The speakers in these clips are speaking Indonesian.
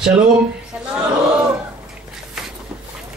Shalom.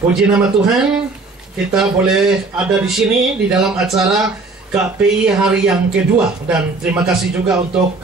Puji nama Tuhan, kita boleh ada di sini di dalam acara KPI hari yang kedua. Dan terima kasih juga untuk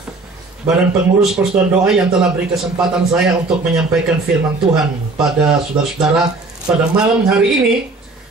Badan Pengurus Persatuan Doa yang telah beri kesempatan saya untuk menyampaikan firman Tuhan pada saudara-saudara pada malam hari ini.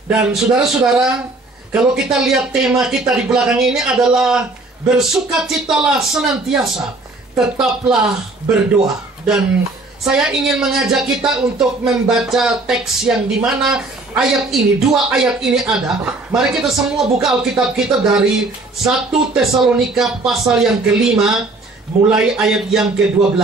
Dan saudara-saudara kalau kita lihat tema kita di belakang ini adalah bersukacitalah senantiasa tetaplah berdoa. Dan saya ingin mengajak kita untuk membaca teks yang di mana ayat ini, dua ayat ini ada. Mari kita semua buka Alkitab kita dari 1 Tesalonika pasal yang kelima, mulai ayat yang ke-12.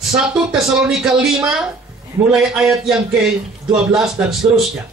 1 Tesalonika 5, mulai ayat yang ke-12 dan seterusnya.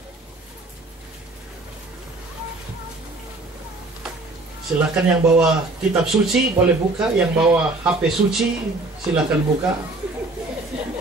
Silakan yang bawa kitab suci boleh buka, yang bawa HP suci silakan buka.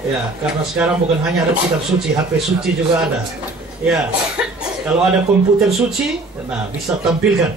Ya, karena sekarang bukan hanya ada kitab suci, HP suci juga ada. Ya, kalau ada komputer suci, nah bisa tampilkan.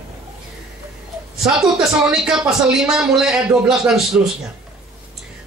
1 Tesalonika pasal 5 mulai ayat 12 dan seterusnya.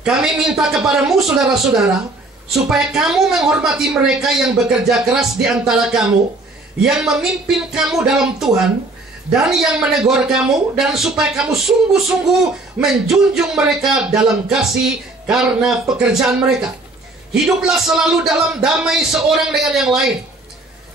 Kami minta kepadamu saudara-saudara supaya kamu menghormati mereka yang bekerja keras di antara kamu, yang memimpin kamu dalam Tuhan, dan yang menegur kamu, dan supaya kamu sungguh-sungguh menjunjung mereka dalam kasih karena pekerjaan mereka. Hiduplah selalu dalam damai seorang dengan yang lain.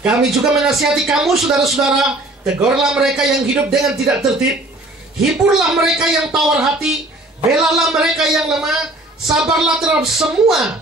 Kami juga menasihati kamu, saudara-saudara, tegurlah mereka yang hidup dengan tidak tertib, hiburlah mereka yang tawar hati, belalah mereka yang lemah, sabarlah terhadap semua,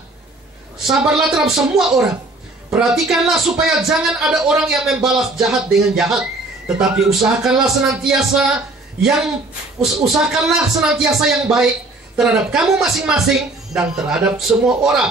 sabarlah terhadap semua orang. Perhatikanlah supaya jangan ada orang yang membalas jahat dengan jahat, tetapi usahakanlah senantiasa yang usahakanlah senantiasa yang baik terhadap kamu masing-masing dan terhadap semua orang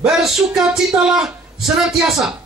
bersukacitalah senantiasa.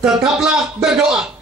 Tetaplah berdoa.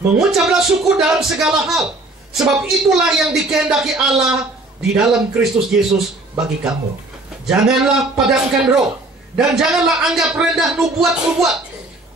Mengucaplah syukur dalam segala hal. Sebab itulah yang dikehendaki Allah di dalam Kristus Yesus bagi kamu. Janganlah padamkan roh. Dan janganlah anggap rendah nubuat-nubuat.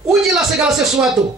Ujilah segala sesuatu.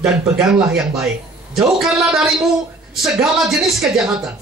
Dan peganglah yang baik. Jauhkanlah darimu segala jenis kejahatan.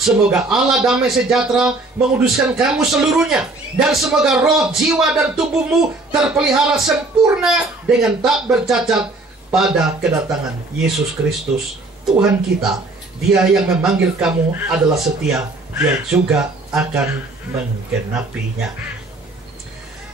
Semoga Allah damai sejahtera menguduskan kamu seluruhnya. Dan semoga roh, jiwa, dan tubuhmu terpelihara sempurna dengan tak bercacat pada kedatangan Yesus Kristus Tuhan kita. Dia yang memanggil kamu adalah setia. Dia juga akan menggenapinya.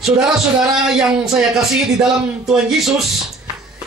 Saudara-saudara yang saya kasih di dalam Tuhan Yesus,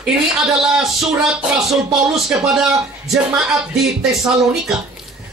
ini adalah surat Rasul Paulus kepada jemaat di Tesalonika.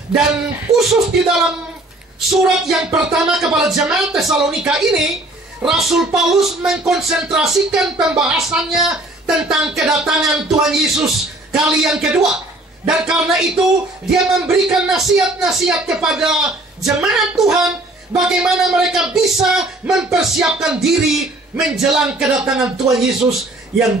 Dan khusus di dalam surat yang pertama kepada jemaat Tesalonika ini, Rasul Paulus mengkonsentrasikan pembahasannya tentang kedatangan Tuhan Yesus kali yang kedua. Dan karena itu, dia memberikan nasihat-nasihat kepada jemaat Tuhan bagaimana mereka bisa mempersiapkan diri menjelang kedatangan Tuhan Yesus yang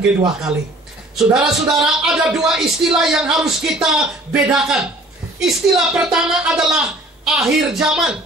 kedua kali. Saudara-saudara, ada dua istilah yang harus kita bedakan. Istilah pertama adalah akhir zaman.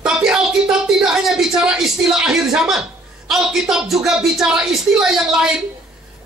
Tapi Alkitab tidak hanya bicara istilah akhir zaman. Alkitab juga bicara istilah yang lain.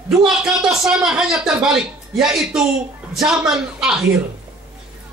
Dua kata sama hanya terbalik, yaitu zaman akhir.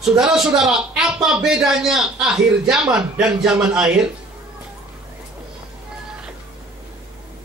Saudara-saudara, apa bedanya akhir zaman dan zaman akhir?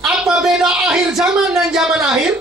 Apa beda akhir zaman dan zaman akhir?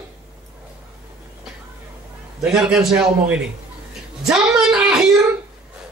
Dengarkan saya omong ini. Zaman akhir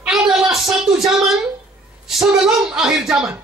adalah satu zaman sebelum akhir zaman.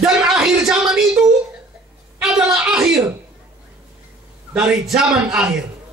Dan akhir zaman itu adalah akhir dari zaman akhir.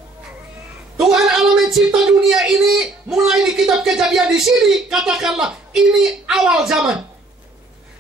Tuhan Allah mencipta dunia ini mulai di kitab kejadian di sini katakanlah ini awal zaman.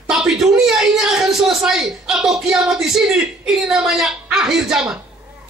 Tapi dunia ini akan selesai atau kiamat di sini ini namanya akhir zaman.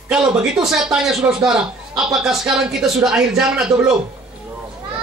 Kalau begitu saya tanya saudara-saudara, apakah sekarang kita sudah akhir zaman atau belum?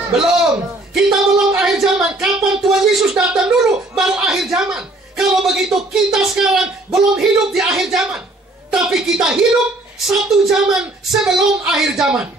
Belum. Kita belum akhir zaman. Kapan Tuhan Yesus datang dulu baru akhir zaman. Kalau begitu kita sekarang belum hidup di akhir zaman. Tapi kita hidup satu zaman sebelum akhir zaman.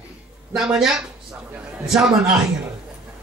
Namanya zaman akhir.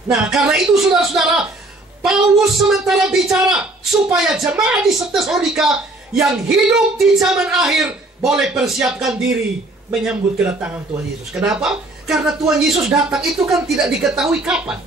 Nah, karena itu saudara-saudara, Paulus sementara bicara supaya jemaat di Tesalonika yang hidup di zaman akhir boleh persiapkan diri menyambut kedatangan Tuhan Yesus. Kenapa? Karena Tuhan Yesus datang itu kan tidak diketahui kapan.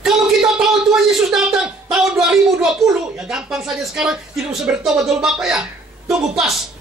Kalau kita tahu Tuhan Yesus datang tahun 2020, ya gampang saja sekarang tidak usah bertobat dulu Bapak ya. Tunggu pas.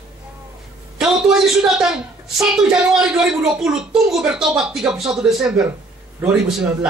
Kalau Tuhan Yesus datang 1 Januari 2020, tunggu bertobat 31 Desember 2019.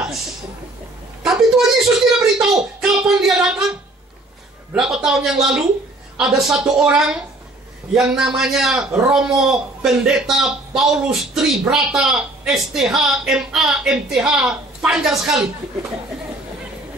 Tapi Tuhan Yesus tidak beritahu kapan dia datang. Berapa tahun yang lalu ada satu orang yang namanya Romo Pendeta Paulus Tribrata STH MA MTH panjang sekali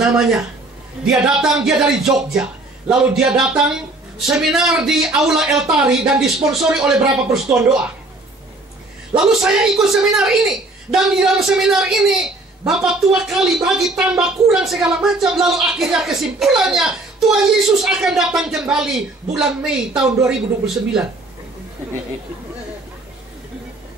namanya dia datang dia dari Jogja lalu dia datang seminar di Aula Eltari dan disponsori oleh beberapa persatuan doa lalu saya ikut seminar ini. Dan di dalam seminar ini Bapak tua kali bagi tambah kurang segala macam. Lalu akhirnya kesimpulannya Tuhan Yesus akan datang kembali bulan Mei tahun 2029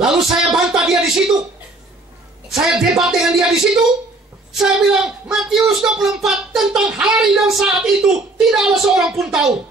lalu saya bantah dia di situ. Saya debat dengan dia di situ. Saya bilang Matius 24 tentang hari dan saat itu tidak ada seorang pun tahu.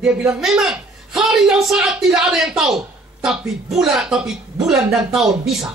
Dia bilang memang hari dan saat tidak ada yang tahu, tapi bulan tapi bulan dan tahun bisa.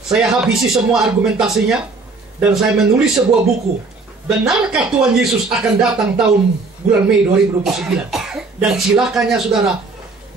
Saya habisi semua argumentasinya dan saya menulis sebuah buku. Benarkah Tuhan Yesus akan datang tahun bulan Mei 2029? Dan silakannya saudara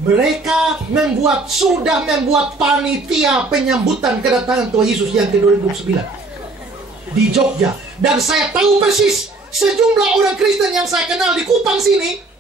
mereka membuat sudah membuat panitia penyambutan kedatangan Tuhan Yesus yang ke-2029 di Jogja dan saya tahu persis sejumlah orang Kristen yang saya kenal di Kupang sini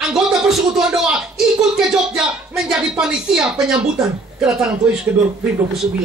anggota persekutuan doa ikut ke Jogja menjadi panitia penyambutan kedatangan Tuhan Yesus ke-2029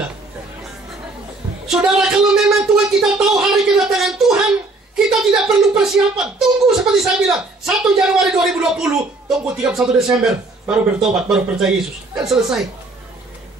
Saudara kalau memang Tuhan kita tahu hari kedatangan Tuhan kita tidak perlu persiapan. Tunggu seperti saya bilang. 1 Januari 2020. Tunggu 31 Desember. Baru bertobat, baru percaya Yesus. Kan selesai.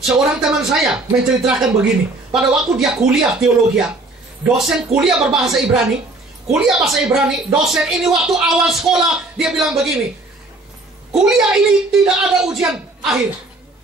Seorang teman saya menceritakan begini. Pada waktu dia kuliah teologi. Dosen kuliah berbahasa Ibrani. Kuliah bahasa Ibrani. Dosen ini waktu awal sekolah. Dia bilang begini. Kuliah ini tidak ada ujian akhir.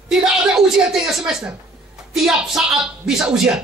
Tidak ada ujian tengah semester. Tiap saat bisa ujian.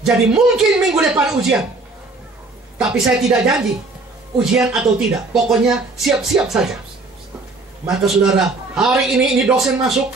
Jadi mungkin minggu depan ujian. Tapi saya tidak janji ujian atau tidak. Pokoknya siap-siap saja. Maka saudara, hari ini ini dosen masuk.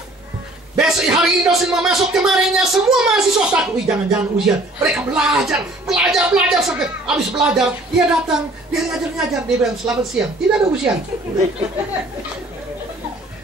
Besok hari ini dosen mau masuk kemarinnya semua mahasiswa takut. Wih jangan-jangan ujian. Mereka belajar, belajar, belajar sampai habis belajar. Dia datang, dia ngajar-ngajar. Dia bilang selamat siang. Tidak ada ujian.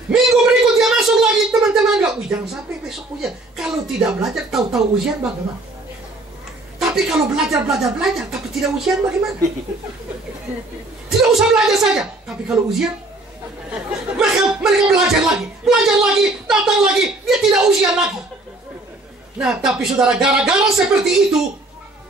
Minggu berikutnya masuk lagi teman-teman enggak. Wih jangan sampai besok ujian. Kalau tidak belajar, tahu-tahu ujian bagaimana? Tapi kalau belajar, belajar, belajar, tapi tidak ujian bagaimana? Tidak usah belajar saja. Tapi kalau ujian, maka mereka belajar lagi, belajar lagi, datang lagi, dia tidak ujian lagi. Nah, tapi saudara, gara-gara seperti itu,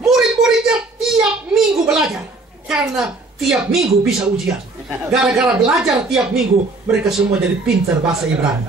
murid-muridnya tiap minggu belajar. Karena tiap minggu bisa ujian. Gara-gara belajar tiap minggu, mereka semua jadi pintar bahasa Ibrani.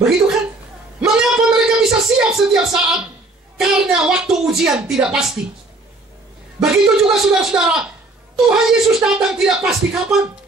Begitu kan? Mengapa mereka bisa siap setiap saat? Karena waktu ujian tidak pasti. Begitu juga saudara-saudara, Tuhan Yesus datang tidak pasti kapan.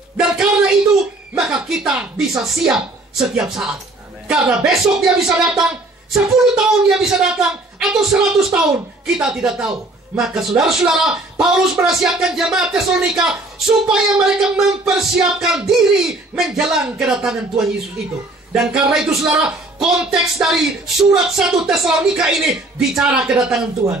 Dan karena itu, maka kita bisa siap setiap saat. Karena besok dia bisa datang, 10 tahun dia bisa datang, atau 100 tahun, kita tidak tahu. Maka saudara-saudara, Paulus menasihatkan jemaat Tesalonika supaya mereka mempersiapkan diri menjelang kedatangan Tuhan Yesus itu. Dan karena itu saudara, konteks dari surat 1 Tesalonika ini bicara kedatangan Tuhan.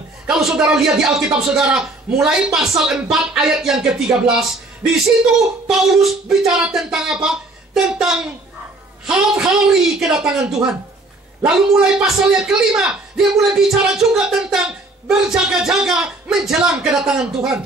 Kalau saudara lihat di Alkitab saudara, mulai pasal 4 ayat yang ke-13, di situ Paulus bicara tentang apa? Tentang hari kedatangan Tuhan. Lalu mulai pasal yang kelima, dia mulai bicara juga tentang berjaga-jaga menjelang kedatangan Tuhan.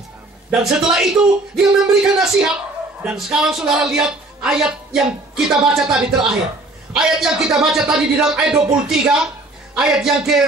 Dan setelah itu, dia memberikan nasihat. Dan sekarang saudara lihat ayat yang kita baca tadi terakhir. Ayat yang kita baca tadi di dalam ayat 23, ayat yang ke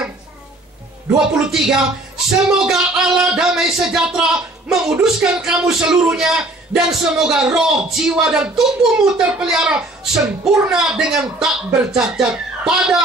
23, semoga Allah damai sejahtera menguduskan kamu seluruhnya dan semoga roh, jiwa dan tubuhmu terpelihara sempurna dengan tak bercacat pada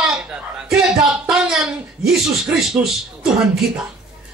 kedatangan Yesus Kristus Tuhan kita.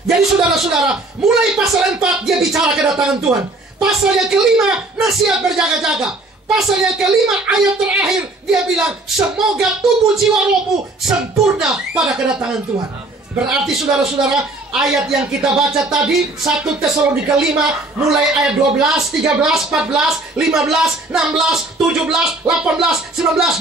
Jadi saudara-saudara, mulai pasal 4 dia bicara kedatangan Tuhan. Pasal yang kelima, nasihat berjaga-jaga. Pasal yang kelima ayat terakhir dia bilang semoga tubuh jiwa rohmu sempurna pada kedatangan Tuhan. Berarti saudara-saudara, ayat yang kita baca tadi 1 Tesalonika 5 mulai ayat 12, 13, 14, 15, 16, 17, 18, 19, 20,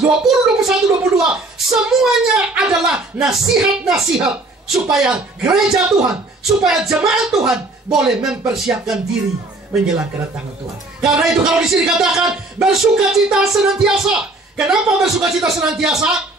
21, 22 semuanya adalah nasihat-nasihat supaya gereja Tuhan, supaya jemaat Tuhan boleh mempersiapkan diri menjelang kedatangan Tuhan. Karena itu kalau di sini katakan bersuka cita senantiasa. Kenapa bersuka cita senantiasa?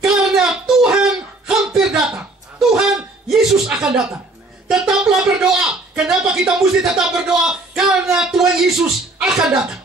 Karena Tuhan hampir datang. Tuhan Yesus akan datang. Tetaplah berdoa. Kenapa kita mesti tetap berdoa? Karena Tuhan Yesus akan datang.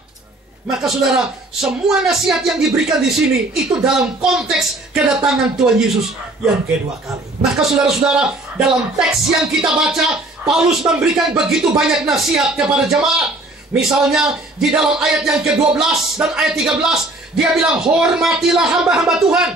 Maka saudara, semua nasihat yang diberikan di sini itu dalam konteks kedatangan Tuhan Yesus yang kedua kali. Maka saudara-saudara, dalam teks yang kita baca, Paulus memberikan begitu banyak nasihat kepada jemaat. Misalnya di dalam ayat yang ke-12 dan ayat 13, dia bilang, hormatilah hamba-hamba Tuhan.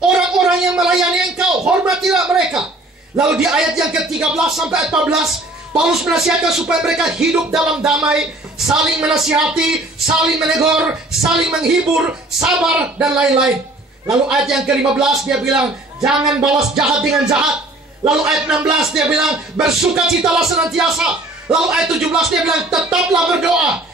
Orang-orang yang melayani engkau, hormatilah mereka. Lalu di ayat yang ke-13 sampai 14, Paulus menasihatkan supaya mereka hidup dalam damai, saling menasihati, saling menegur, saling menghibur, sabar, dan lain-lain. Lalu ayat yang ke-15 dia bilang, jangan balas jahat dengan jahat. Lalu ayat 16 dia bilang, bersuka citalah senantiasa. Lalu ayat 17 dia bilang, tetaplah berdoa.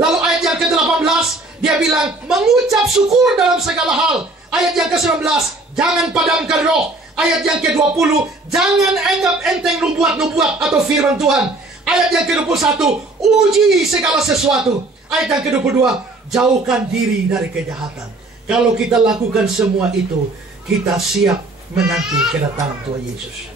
Lalu ayat yang ke-18 dia bilang, mengucap syukur dalam segala hal. Ayat yang ke-19, jangan padamkan roh. Ayat yang ke-20, jangan anggap enteng nubuat-nubuat atau firman Tuhan. Ayat yang ke-21, uji segala sesuatu. Ayat yang ke-22, jauhkan diri dari kejahatan. Kalau kita lakukan semua itu, kita siap menanti kedatangan Tuhan Yesus.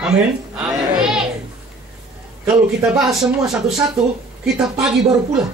Amin. Amin. Kalau kita bahas semua satu-satu, kita pagi baru pulang.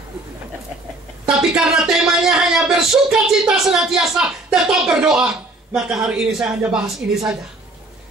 Tapi karena temanya hanya bersuka cita senantiasa, tetap berdoa. Maka hari ini saya hanya bahas ini saja.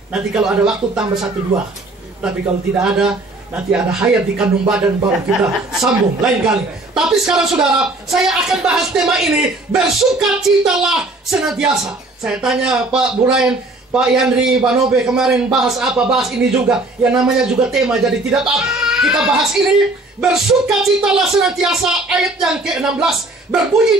Nanti kalau ada waktu tambah satu dua. Tapi kalau tidak ada, nanti ada hayat di kandung badan baru kita sambung lain kali. Tapi sekarang saudara, saya akan bahas tema ini bersuka citalah senantiasa. Saya tanya Pak Burain, Pak Yandri, Pak Nobe kemarin bahas apa? Bahas ini juga. Yang namanya juga tema, jadi tidak apa. Kita bahas ini bersuka citalah senantiasa ayat yang ke-16 berbunyi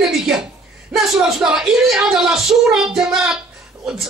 demikian. Nah saudara-saudara ini adalah surat jemaat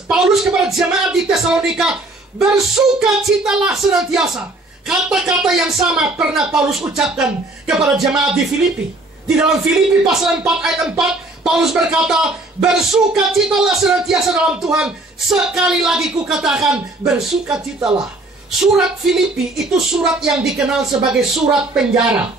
Paulus kepada jemaat di Tesalonika bersuka citalah senantiasa. Kata-kata yang sama pernah Paulus ucapkan kepada jemaat di Filipi. Di dalam Filipi pasal 4 ayat 4 Paulus berkata, bersuka citalah senantiasa dalam Tuhan. Sekali lagi kukatakan, bersuka citalah. Surat Filipi itu surat yang dikenal sebagai surat penjara.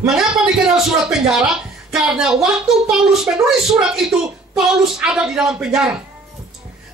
Mengapa dikenal surat penjara? Karena waktu Paulus menulis surat itu, Paulus ada di dalam penjara.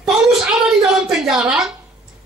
Paulus ada di dalam penjara,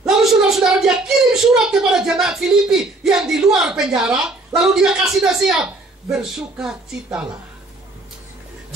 lalu saudara-saudara dia kirim surat kepada jemaat Filipi yang di luar penjara, lalu dia kasih nasihat, bersuka citalah.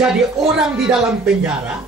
Jadi orang di dalam penjara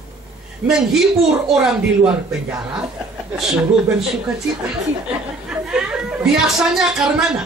menghibur orang di luar penjara, suruh bersuka cita. Biasanya karena mana?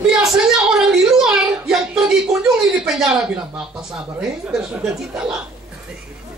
Biasanya orang di luar yang pergi kunjungi di penjara bilang, Bapak sabar eh, bersuka cita lah.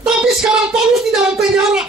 Tapi sekarang Paulus di dalam penjara.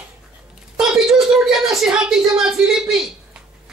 Tapi justru dia nasihati jemaat Filipi.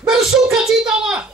Bersuka citalah.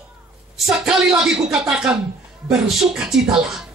Sekali lagi kukatakan, bersuka citalah.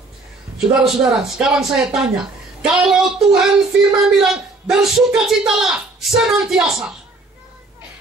Saudara-saudara, sekarang saya tanya. Kalau Tuhan firman bilang, bersuka citalah senantiasa.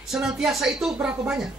Senantiasa itu berapa banyak?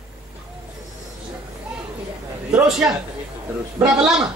Terus ya? Berapa lama?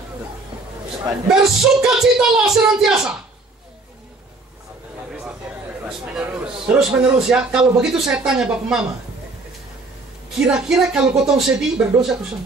Bersuka citalah senantiasa. Terus menerus ya. Kalau begitu saya tanya Bapak Mama. Kira-kira kalau tahu sedih berdosa kusam?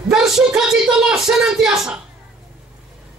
Bersuka citalah senantiasa.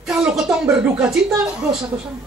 Kalau ketong berduka cita, dosa kusam.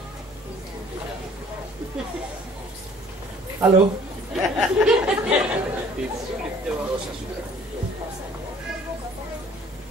Halo?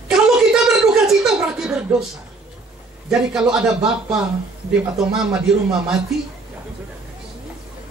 Kalau kita berduka cita berarti berdosa. Jadi kalau ada bapak atau mama di rumah mati,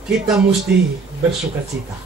kita mesti bersuka cita.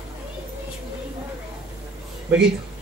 Begitu.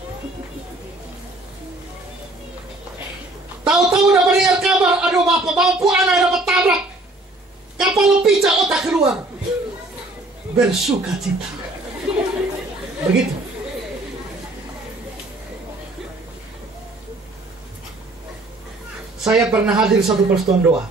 Tahu-tahu dapat dengar kabar, aduh bapak, bapakku anak dapat tabrak. Kapal pica otak keluar. Bersuka cita. Begitu. Saya pernah hadir satu persetujuan doa.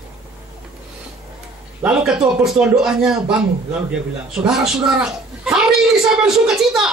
Lalu ketua persatuan doanya bangun. Lalu dia bilang, saudara-saudara, hari ini saya bersuka cita.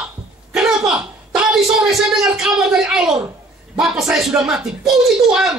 Kenapa? Tadi sore saya dengar kabar dari Alor. Bapak saya sudah mati. Puji Tuhan.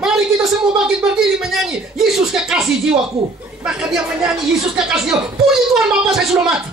Mari kita semua bangkit berdiri menyanyi. Yesus kekasih jiwaku. Maka dia menyanyi Yesus kekasih jiwaku. Puji Tuhan Bapak saya sudah mati.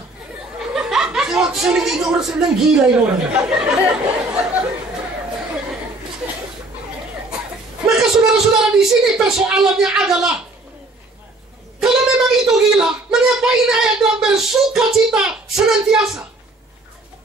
Saya waktu saya lihat ini orang, saya bilang gila ini orang. Maka saudara-saudara di sini persoalannya adalah kalau memang itu gila, mengapa ini ayat dalam bersuka cita senantiasa?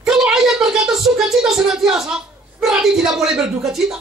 Kalau ayat berkata sukacita senantiasa, berarti tidak boleh berduka cita.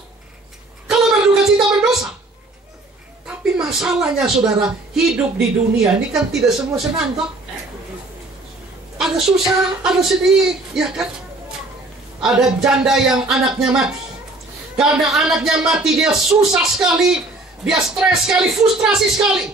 Kalau berduka cita berdosa. Tapi masalahnya saudara, hidup di dunia ini kan tidak semua senang toh. Ada susah, ada sedih, ya kan? Ada janda yang anaknya mati. Karena anaknya mati dia susah sekali, dia stres sekali, frustrasi sekali.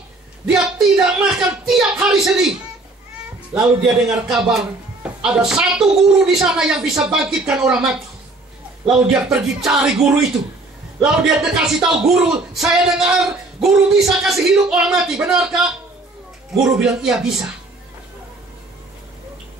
Dia tidak makan tiap hari sedih. Lalu dia dengar kabar ada satu guru di sana yang bisa bangkitkan orang mati. Lalu dia pergi cari guru itu. Lalu dia kasih tahu guru, saya dengar guru bisa kasih hidup orang mati, benarkah? Guru bilang iya bisa.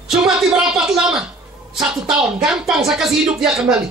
Cuma berapa lama? Satu tahun, gampang saya kasih hidup dia kembali.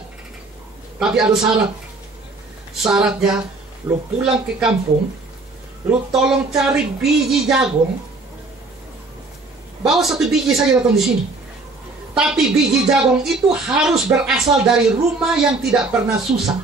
Tapi ada syarat. Syaratnya, lu pulang ke kampung, lu tolong cari biji jagung, bawa satu biji saja datang di sini. Tapi biji jagung itu harus berasal dari rumah yang tidak pernah susah.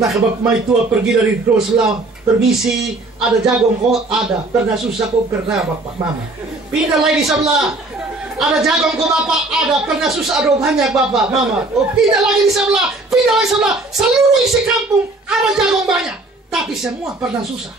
Maka Bapak tua pergi dari Roslau, permisi, ada jagung kok ada, pernah susah kok pernah Bapak Mama. Pindah lagi di sebelah, ada jagung kok Bapak ada, pernah susah ada banyak Bapak Mama. Oh pindah lagi di sebelah, pindah lagi di sebelah, seluruh isi kampung ada jagung banyak. Tapi semua pernah susah.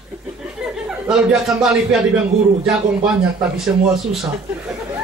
Lalu dia kembali dia bilang guru, jagung banyak tapi semua susah.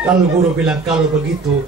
Lalu guru bilang kalau begitu,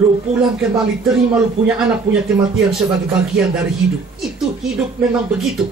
lu pulang kembali terima lu punya anak punya kematian sebagai bagian dari hidup. Itu hidup memang begitu.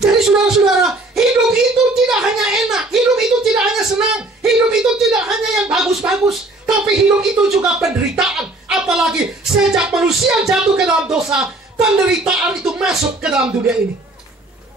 Jadi saudara-saudara, hidup itu tidak hanya enak, hidup itu tidak hanya senang, hidup itu tidak hanya yang bagus-bagus, tapi hidup itu juga penderitaan. Apalagi sejak manusia jatuh ke dalam dosa, penderitaan itu masuk ke dalam dunia ini.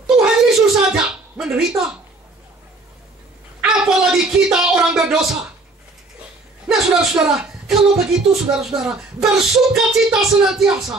Tuhan Yesus saja menderita. Apalagi kita orang berdosa. Nah saudara-saudara, kalau begitu saudara-saudara, bersuka cita senantiasa.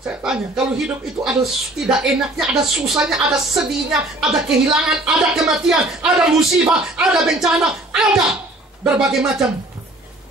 Saya tanya, kalau hidup itu ada tidak enaknya, ada susahnya, ada sedihnya, ada kehilangan, ada kematian, ada musibah, ada bencana, ada berbagai macam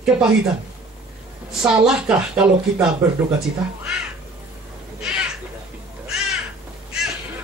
kepahitan. Salahkah kalau kita berduka cita?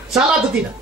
Salah atau tidak?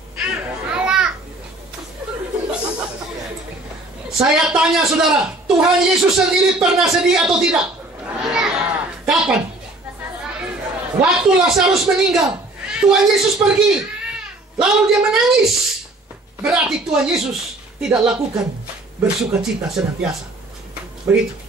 Saya tanya saudara, Tuhan Yesus sendiri pernah sedih atau tidak? Kapan? Waktu Lazarus meninggal, Tuhan Yesus pergi, lalu dia menangis. Berarti Tuhan Yesus tidak lakukan bersuka cita senantiasa. Begitu.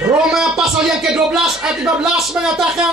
Roma pasal yang ke-12 ayat 15 mengatakan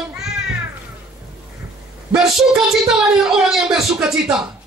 Bersuka citalah dengan orang yang bersuka cita.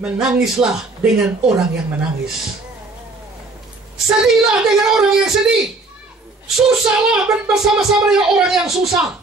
Menangislah dengan orang yang menangis. Sedihlah dengan orang yang sedih. Susahlah bersama-sama dengan orang yang susah.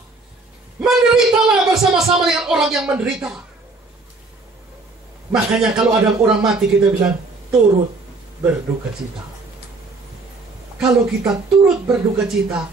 Menderitalah bersama-sama dengan orang yang menderita. Makanya kalau ada orang mati kita bilang Turut berduka cita kalau kita turut berduka cita,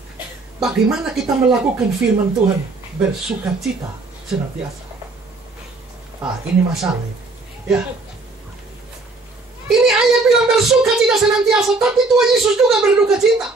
bagaimana kita melakukan firman Tuhan bersuka cita senantiasa? Ah, ini masalah. Ya. Ini ayat bilang bersuka cita senantiasa, tapi Tuhan Yesus juga berduka cita.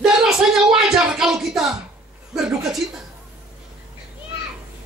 Dan rasanya wajar kalau kita berduka cita.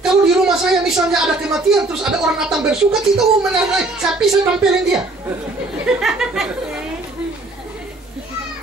Kalau di rumah saya misalnya ada kematian, terus ada orang datang bersuka cita, oh menarik, saya bisa tampilin dia.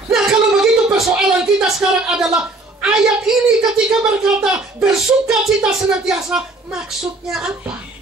Nah kalau begitu persoalan kita sekarang adalah ayat ini ketika berkata bersuka cita senantiasa maksudnya apa?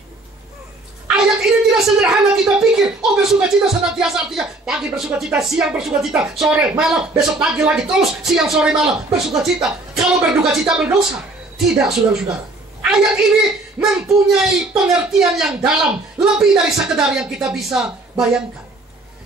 Ayat ini tidak sederhana kita pikir Oh bersuka cita senantiasa artinya Pagi bersuka cita, siang bersuka cita Sore, malam, besok pagi lagi Terus siang, sore, malam Bersuka cita. Kalau berduka cita berdosa. Tidak saudara-saudara. Ayat ini mempunyai pengertian yang dalam Lebih dari sekedar yang kita bisa bayangkan.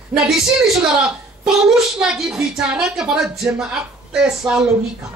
Nah di sini saudara Paulus lagi bicara kepada jemaat Tesalonika.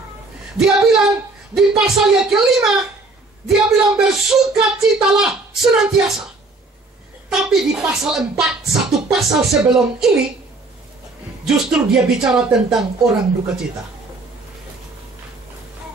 Dia bilang di pasal yang kelima, Dia bilang bersuka citalah senantiasa. Tapi di pasal 4, satu pasal sebelum ini, justru dia bicara tentang orang duka cita.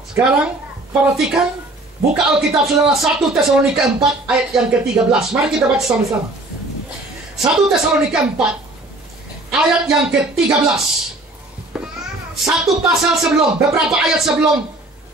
Sekarang, perhatikan, buka Alkitab saudara 1 Tesalonika 4 ayat yang ke-13. Mari kita baca sama-sama. 1 Tesalonika 4 ayat yang ke-13. Satu pasal sebelum, beberapa ayat sebelum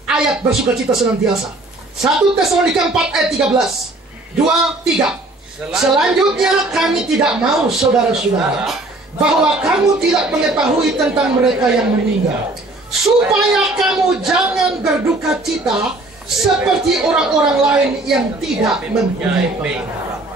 ayat bersuka cita senantiasa. 1 Tesalonika 4 ayat 13. 2 3. Selanjutnya kami tidak mau saudara-saudara bahwa kamu tidak mengetahui tentang mereka yang meninggal supaya kamu jangan berduka cita seperti orang-orang lain yang tidak mempunyai pengharapan.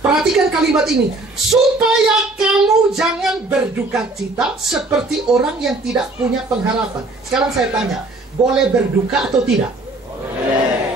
Perhatikan kalimat ini, supaya kamu jangan berduka cita seperti orang yang tidak punya pengharapan. Sekarang saya tanya, boleh berduka atau tidak? Boleh.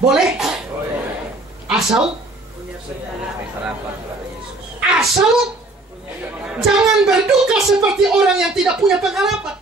Boleh? Asal Asal Jangan berduka seperti orang yang tidak punya pengharapan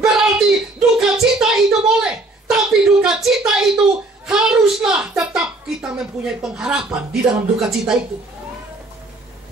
Berarti duka cita itu boleh Tapi duka cita itu haruslah tetap kita mempunyai pengharapan di dalam duka cita itu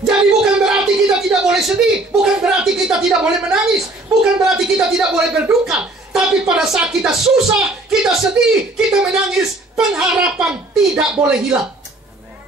jadi bukan berarti kita tidak boleh sedih, bukan berarti kita tidak boleh menangis, bukan berarti kita tidak boleh berduka. Tapi pada saat kita susah, kita sedih, kita menangis, pengharapan tidak boleh hilang.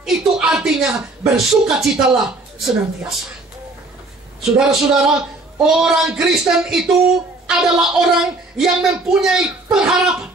Itu artinya bersuka citalah senantiasa. Saudara-saudara, orang Kristen itu adalah orang yang mempunyai pengharapan.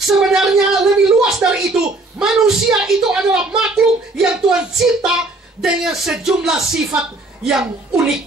Sebenarnya lebih luas dari itu, manusia itu adalah makhluk yang Tuhan cipta dengan sejumlah sifat yang unik.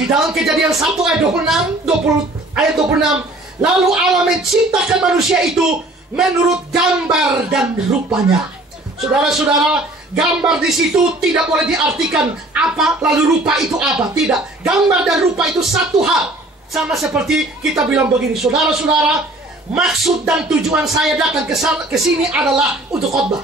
Di dalam kejadian 1 ayat 26, 20, ayat 26, lalu Allah menciptakan manusia itu menurut gambar dan rupanya. Saudara-saudara, gambar di situ tidak boleh diartikan apa lalu rupa itu apa. Tidak. Gambar dan rupa itu satu hal. Sama seperti kita bilang begini, saudara-saudara, maksud dan tujuan saya datang ke sini adalah untuk khotbah.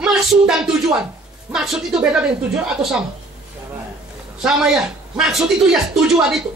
Maksud dan tujuan. Maksud itu beda dengan tujuan atau sama? Sama ya. Maksud itu ya tujuan itu.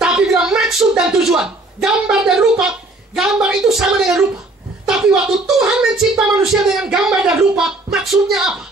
Tapi bilang maksud dan tujuan. Gambar dan rupa. Gambar itu sama dengan rupa. Tapi waktu Tuhan mencipta manusia dengan gambar dan rupa, maksudnya apa?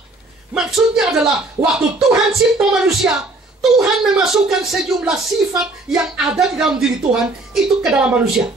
Maksudnya adalah waktu Tuhan cipta manusia, Tuhan memasukkan sejumlah sifat yang ada di dalam diri Tuhan itu ke dalam manusia.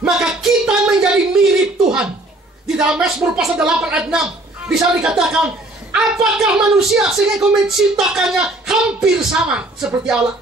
Maka kita menjadi mirip Tuhan. Di dalam Mazmur pasal 8 ayat 6 bisa dikatakan Apakah manusia sehingga kau menciptakannya hampir sama seperti Allah?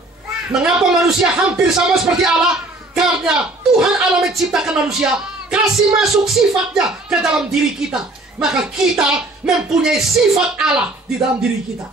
Mengapa manusia hampir sama seperti Allah? Karena Tuhan Allah menciptakan manusia kasih masuk sifatnya ke dalam diri kita. Maka kita mempunyai sifat Allah di dalam diri kita.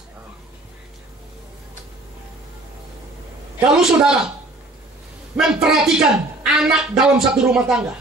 Kalau saudara memperhatikan anak dalam satu rumah tangga.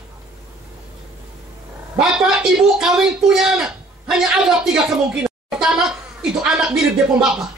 Bapak, ibu kawin punya anak. Hanya ada tiga kemungkinan. Pertama, itu anak mirip dia pembapa.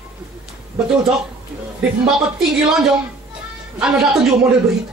Betul toh? Di pembapa tinggi lonjong. Anak datang juga model begitu.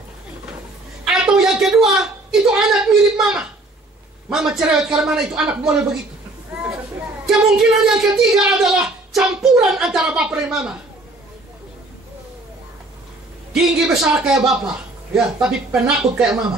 Atau yang kedua, itu anak mirip mama. Mama cerewet karena mana itu anak model begitu. Kemungkinan yang ketiga adalah campuran antara bapak dan mama. Tinggi besar kayak bapak, ya, tapi penakut kayak mama.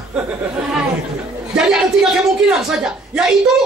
Jadi ada tiga kemungkinan saja, yaitu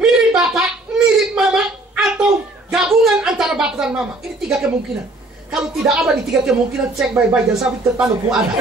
mirip bapak, mirip mama, atau gabungan antara bapak dan mama. Ini tiga kemungkinan. Kalau tidak ada di tiga kemungkinan, cek baik-baik jangan sampai tetangga pun ada.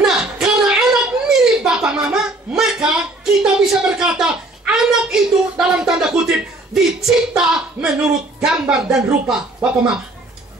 Nah, karena anak mirip bapak mama, maka kita bisa berkata anak itu dalam tanda kutip dicipta menurut gambar dan rupa bapak mama.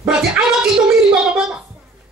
Berarti anak itu mirip bapak mama.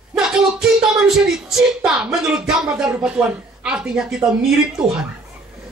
Nah, kalau kita manusia dicipta menurut gambar dan rupa Tuhan, artinya kita mirip Tuhan.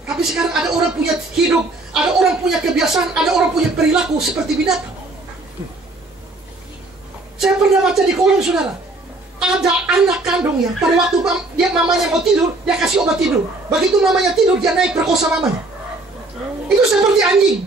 Tapi sekarang ada orang punya hidup ada orang punya kebiasaan, ada orang punya perilaku seperti binatang. Saya pernah baca di koran saudara. Ada anak kandungnya, pada waktu dia mamanya mau tidur, dia kasih obat tidur. Begitu mamanya tidur, dia naik perkosa mamanya. Itu seperti anjing.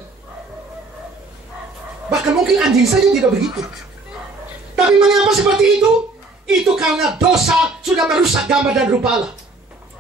Bahkan mungkin anjing saja tidak begitu. Tapi mengapa seperti itu? Itu karena dosa sudah merusak gambar dan rupa Allah.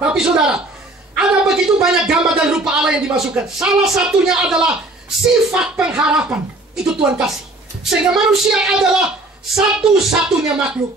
Tapi saudara, ada begitu banyak gambar dan rupa Allah yang dimasukkan. Salah satunya adalah sifat pengharapan. Itu Tuhan kasih. Sehingga manusia adalah satu-satunya makhluk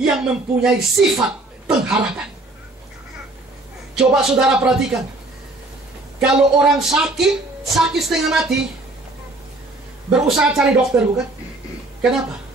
yang mempunyai sifat pengharapan. Coba saudara perhatikan. Kalau orang sakit, sakit setengah mati, berusaha cari dokter bukan? Kenapa?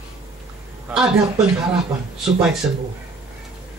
Ada pengharapan supaya sembuh.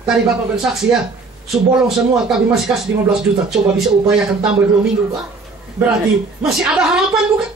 Tadi Bapak bersaksi ya, subolong semua tapi masih kasih 15 juta. Coba bisa upayakan tambah dua minggu Pak. Berarti masih ada harapan bukan?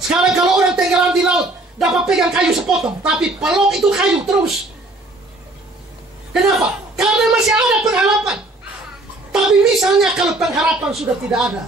Sekarang kalau orang tenggelam di laut, dapat pegang kayu sepotong, tapi pelok itu kayu terus. Kenapa? Karena masih ada pengharapan. Tapi misalnya kalau pengharapan sudah tidak ada,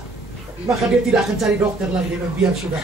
maka dia tidak akan cari dokter lagi. Dia biar sudah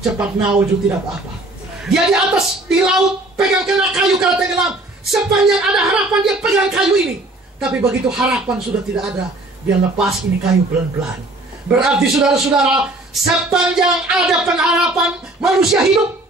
cepat nauju tidak apa-apa. Dia di atas di laut pegang kena kayu kalau tenggelam. Sepanjang ada harapan dia pegang kayu ini. Tapi begitu harapan sudah tidak ada, dia lepas ini kayu pelan-pelan. Berarti saudara-saudara, sepanjang ada pengharapan manusia hidup.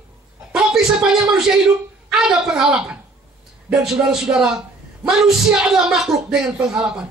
Tapi sepanjang manusia hidup ada pengharapan. Dan saudara-saudara, manusia adalah makhluk dengan pengharapan.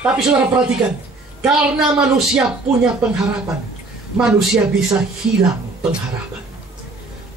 Tapi saudara perhatikan, karena manusia punya pengharapan, manusia bisa hilang pengharapan.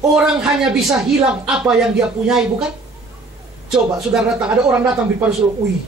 Orang hanya bisa hilang apa yang dia punyai, bukan? Coba saudara datang, ada orang datang di paru wih,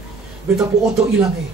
beta pu oto hilang eh.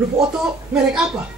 Lu pu oto merek apa?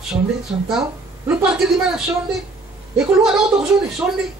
Sonde, santau. Lu parkir di mana? Sonde. Ya kalau ada oto sonde, sonde.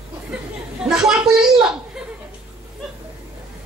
Nah, apa yang hilang?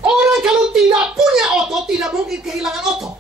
Orang kalau tidak punya oto, tidak mungkin kehilangan oto.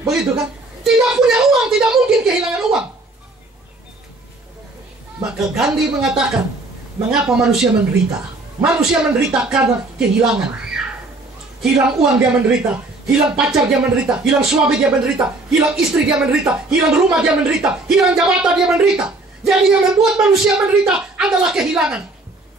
Begitu kan? Tidak punya uang, tidak mungkin kehilangan uang. Maka Gandhi mengatakan, mengapa manusia menderita? Manusia menderita karena kehilangan. Hilang uang dia menderita, hilang pacar dia menderita, hilang suami dia menderita, hilang istri dia menderita, hilang rumah dia menderita, hilang jabatan dia menderita. Jadi yang membuat manusia menderita adalah kehilangan.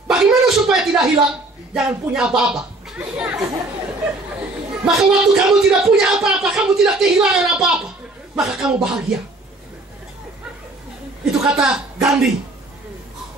Bagaimana supaya tidak hilang? Jangan punya apa-apa. Maka waktu kamu tidak punya apa-apa, kamu tidak kehilangan apa-apa, maka kamu bahagia. Itu kata Gandhi.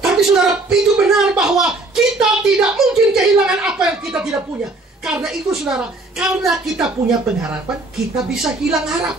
Tapi saudara, itu benar bahwa kita tidak mungkin kehilangan apa yang kita tidak punya. Karena itu saudara, karena kita punya pengharapan, kita bisa hilang harap.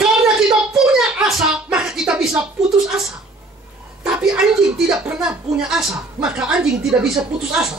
Karena kita punya asa, maka kita bisa putus asa. Tapi anjing tidak pernah punya asa, maka anjing tidak bisa putus asa.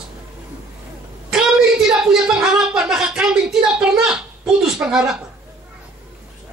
Kambing tidak punya pengharapan, maka kambing tidak pernah putus pengharapan.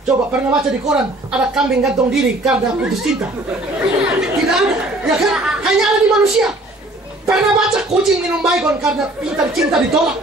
Coba pernah baca di koran, ada kambing gantung diri karena putus cinta. Tidak ada, ya kan? Hanya ada di manusia. Pernah baca kucing minum baygon karena pintar cinta ditolak?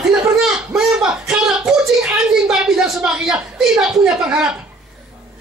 Tidak pernah. Mengapa? Karena kucing, anjing, babi, dan sebagainya tidak punya pengharapan.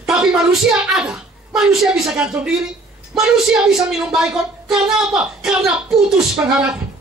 Tapi manusia ada. Manusia bisa gantung diri. Manusia bisa minum baygon. Karena apa? Karena putus pengharapan.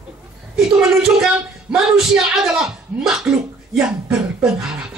Itu menunjukkan manusia adalah makhluk yang berpengharapan.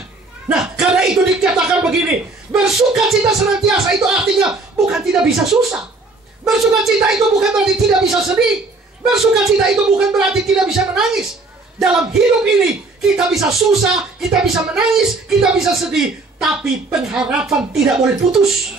Nah, karena itu dikatakan begini, bersuka cita senantiasa itu artinya bukan tidak bisa susah. Bersuka cita itu bukan berarti tidak bisa sedih. Bersuka cita itu bukan berarti tidak bisa menangis. Dalam hidup ini kita bisa susah, kita bisa menangis, kita bisa sedih, tapi pengharapan tidak boleh putus.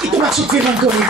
Itu maksud firman Tuhan.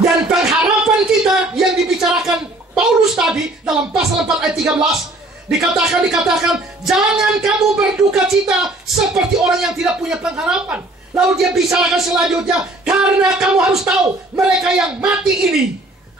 Dan pengharapan kita yang dibicarakan Paulus tadi dalam pasal 4 ayat 13 dikatakan dikatakan jangan kamu berduka cita seperti orang yang tidak punya pengharapan. Lalu dia bicarakan selanjutnya karena kamu harus tahu mereka yang mati ini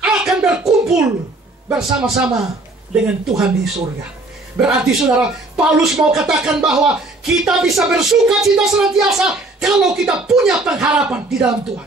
akan berkumpul bersama-sama dengan Tuhan di surga. Berarti saudara, Paulus mau katakan bahwa kita bisa bersuka cita senantiasa kalau kita punya pengharapan di dalam Tuhan.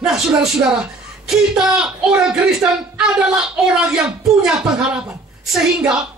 Nah saudara-saudara, kita orang Kristen adalah orang yang punya pengharapan. Sehingga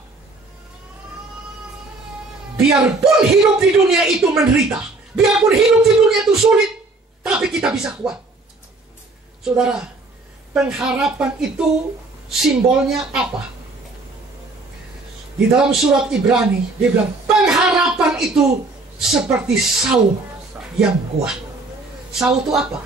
biarpun hidup di dunia itu menderita, biarpun hidup di dunia itu sulit, tapi kita bisa kuat. Saudara, pengharapan itu simbolnya apa? Di dalam surat Ibrani, dia bilang, pengharapan itu seperti saut yang kuat. Saut itu apa?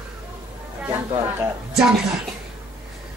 Jangkar. Jangkar.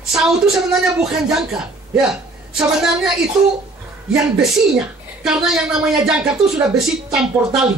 Saut itu sebenarnya bukan jangkar. Ya, sebenarnya itu yang besinya. Karena yang namanya jangkar itu sudah besi campur tali.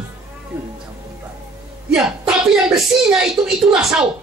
Ya, tapi yang besinya itu itulah saut.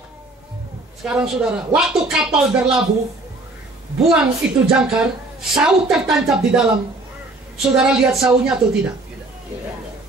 Sekarang saudara, waktu kapal berlabuh, buang itu jangkar, saut tertancap di dalam. Saudara lihat sautnya atau tidak?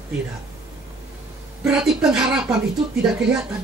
Tidak. Berarti pengharapan itu tidak kelihatan.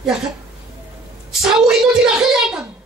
Ya kan? Saut itu tidak kelihatan.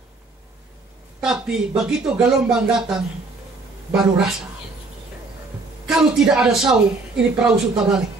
Tapi begitu gelombang datang, baru rasa. Kalau tidak ada sau, ini perahu sudah balik.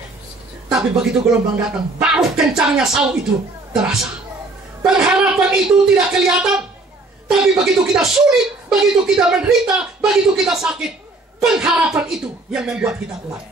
Tapi begitu gelombang datang, baru kencangnya sau itu terasa. Pengharapan itu tidak kelihatan. Tapi begitu kita sulit, begitu kita menderita, begitu kita sakit, pengharapan itu yang membuat kita kuat.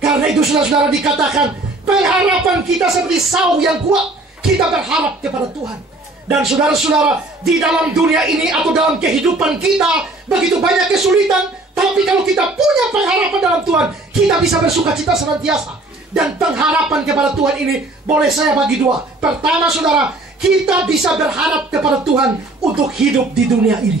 Karena itu saudara-saudara dikatakan pengharapan kita seperti sau yang kuat. Kita berharap kepada Tuhan. Dan saudara-saudara di dalam dunia ini atau dalam kehidupan kita begitu banyak kesulitan. Tapi kalau kita punya pengharapan dalam Tuhan, kita bisa bersuka cita senantiasa. Dan pengharapan kepada Tuhan ini boleh saya bagi dua. Pertama saudara, kita bisa berharap kepada Tuhan untuk hidup di dunia ini.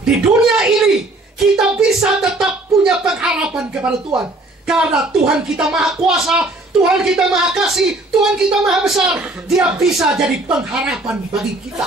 Di dunia ini kita bisa tetap punya pengharapan kepada Tuhan. Karena Tuhan kita maha kuasa, Tuhan kita maha kasih, Tuhan kita maha besar. Dia bisa jadi pengharapan bagi kita.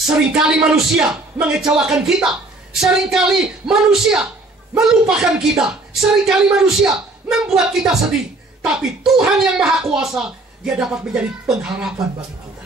Seringkali manusia mengecewakan kita. Seringkali manusia melupakan kita. Seringkali manusia membuat kita sedih. Tapi Tuhan yang maha kuasa, dia dapat menjadi pengharapan bagi kita.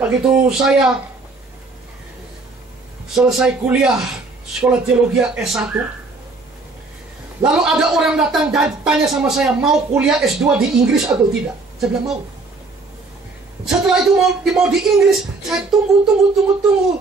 Begitu saya selesai kuliah sekolah teologi S1, lalu ada orang datang dan tanya sama saya, mau kuliah S2 di Inggris atau tidak? Saya bilang mau. Setelah itu mau, mau di Inggris, saya tunggu, tunggu, tunggu, tunggu.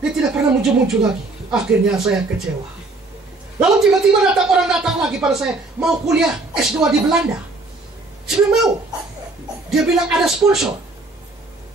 Dia tidak pernah muncul-muncul lagi. Akhirnya saya kecewa. Lalu tiba-tiba datang orang datang lagi pada saya, mau kuliah S2 di Belanda. Saya bilang mau. Dia bilang ada sponsor.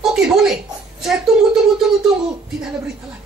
Oke boleh. Saya tunggu, tunggu, tunggu, tunggu. Tidak ada berita lagi.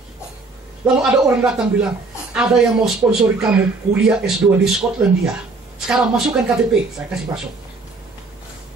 Lalu ada orang datang bilang, ada yang mau sponsori kamu kuliah S2 di Skotlandia. Sekarang masukkan KTP, saya kasih masuk.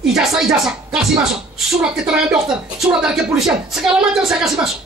Ijazah-ijazah, kasih masuk. Surat keterangan dokter, surat dari kepolisian, segala macam saya kasih masuk.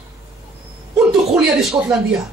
Untuk kuliah di Skotlandia.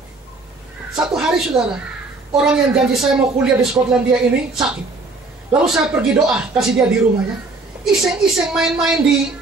Satu hari saudara, orang yang janji saya mau kuliah di Skotlandia ini sakit. Lalu saya pergi doa, kasih dia di rumahnya. Iseng-iseng main-main di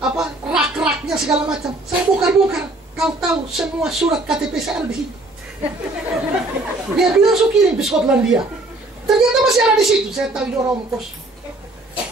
apa rak-raknya segala macam. Saya bongkar-bongkar. Kau tahu semua surat KTP saya ada di situ. Dia bilang so kirim ke Skotlandia. Ternyata masih ada di situ. Saya tahu ini orang kos.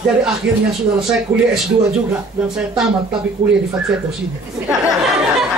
Jadi akhirnya saudara saya kuliah S2 juga dan saya tamat tapi kuliah di Fatveto sini.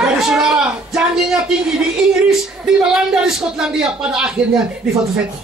Jadi saudara janjinya tinggi di Inggris, di Belanda, di Skotlandia pada akhirnya di Fatveto.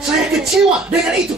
Saya kecewa dengan itu.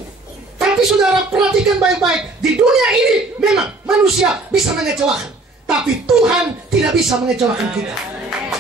Tapi saudara perhatikan baik-baik. Di dunia ini memang manusia bisa mengecewakan. Tapi Tuhan tidak bisa mengecewakan kita.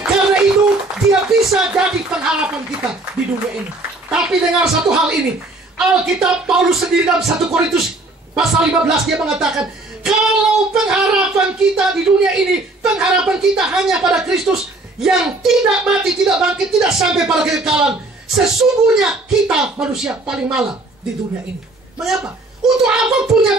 Karena itu dia bisa jadi pengharapan kita di dunia ini. Tapi dengar satu hal ini. Alkitab Paulus sendiri dalam 1 Korintus pasal 15 dia mengatakan. Kalau pengharapan kita di dunia ini. Pengharapan kita hanya pada Kristus. Yang tidak mati, tidak bangkit, tidak sampai pada kekekalan. Sesungguhnya kita manusia paling malang di dunia ini. Mengapa? Untuk apa punya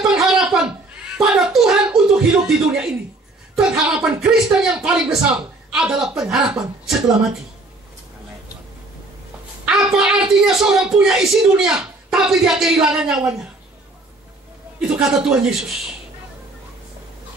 pengharapan pada Tuhan untuk hidup di dunia ini? Pengharapan Kristen yang paling besar adalah pengharapan setelah mati. Apa artinya seorang punya isi dunia, tapi dia kehilangan nyawanya? Itu kata Tuhan Yesus.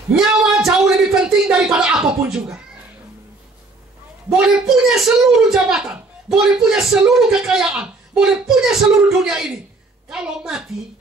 Nyawa jauh lebih penting daripada apa pun juga. Boleh punya seluruh jabatan, boleh punya seluruh kekayaan, boleh punya seluruh dunia ini. Kalau mati,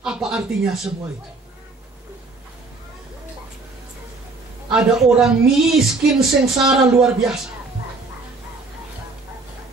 apa artinya semua itu? Ada orang miskin sengsara luar biasa.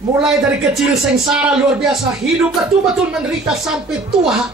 Mulai dari kecil sengsara luar biasa, hidup betul-betul menderita sampai tua.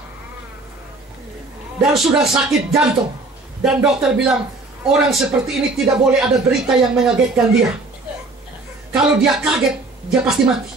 Dan sudah sakit jantung. Dan dokter bilang, orang seperti ini tidak boleh ada berita yang mengagetkan dia. Kalau dia kaget, dia pasti mati.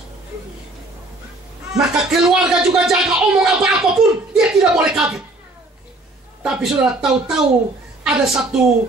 Maka keluarga juga jaga omong apa-apa pun dia tidak boleh kaget. Tapi sudah tahu-tahu ada satu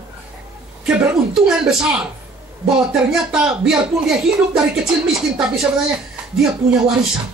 keberuntungan besar bahwa ternyata biarpun dia hidup dari kecil miskin tapi sebenarnya dia punya warisan.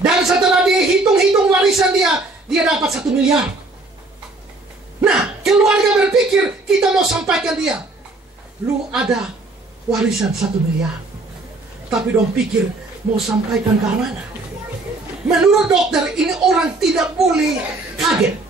Dan setelah dia hitung-hitung warisan dia, dia dapat satu miliar. Nah, keluarga berpikir kita mau sampaikan dia. Lu ada warisan satu miliar. Tapi dong pikir mau sampaikan ke mana? Menurut dokter ini orang tidak boleh kaget.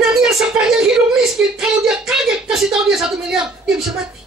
Nah dia sepanjang hidup miskin, kalau dia kaget kasih tahu dia satu miliar, dia bisa mati.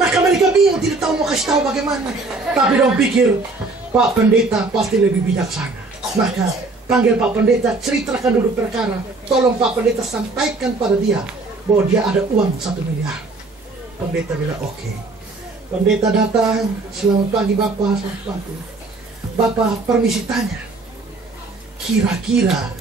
Maka mereka bingung, tidak tahu mau kasih tahu bagaimana. Tapi dong pikir Pak Pendeta pasti lebih bijaksana. Maka panggil Pak Pendeta, ceritakan dulu perkara. Tolong Pak Pendeta sampaikan pada dia bahwa dia ada uang satu miliar. Pendeta bilang oke. Pendeta datang, selamat pagi Bapak, selamat pagi. Bapak permisi tanya, kira-kira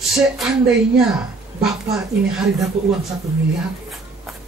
seandainya Bapak ini hari dapat uang satu miliar,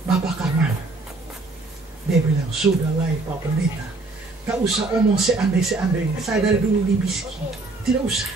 Bapak mana? Dia bilang, sudahlah Pak Pendeta, tak usah omong seandai-seandainya, saya dari dulu dibisiki, tidak usah.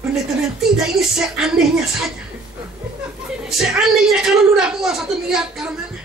Pendeta bilang, tidak ini seandainya saja. Seandainya kalau lu dapat uang satu miliar, ke mana?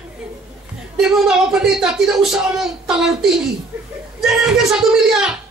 Dia membawa pendeta tidak usah omong terlalu tinggi. Jangan satu miliar.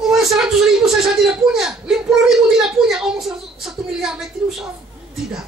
Uang seratus ribu saya, saya tidak punya. Lima puluh ribu tidak punya. Omong satu- satu miliar saya tidak usah. Tidak.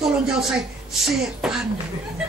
Tolong jawab saya seandainya.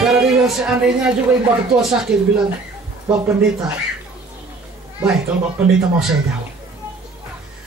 Karena dia bilang seandainya juga Bapak Ketua sakit bilang Bapak Pendeta. Baik kalau Bapak Pendeta mau saya jawab.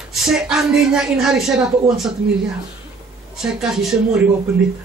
Seandainya ini hari saya dapat uang satu miliar, saya kasih semua di Bapak Pendeta.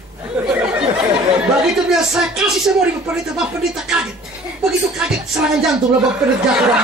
Begitu dia saya kasih semua di Bapak Pendeta, Bapak Pendeta kaget. Begitu kaget, serangan jantung lah Bapak Pendeta jatuh.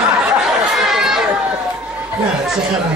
Nah sekarang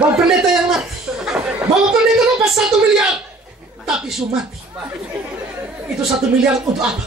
Bapak Pendeta yang mati. Bapak Pendeta dapat satu miliar, tapi su mati. Itu satu miliar untuk apa?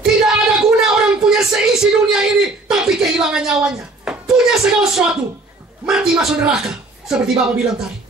Tidak ada guna orang punya seisi dunia ini, tapi kehilangan nyawanya. Punya segala sesuatu, mati masuk neraka. Seperti Bapak bilang tadi.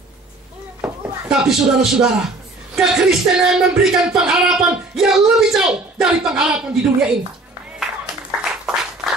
Tapi saudara-saudara, kekristenan memberikan pengharapan yang lebih jauh dari pengharapan di dunia ini.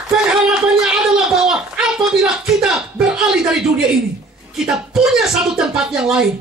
Pengharapannya adalah bahwa apabila kita beralih dari dunia ini, kita punya satu tempat yang lain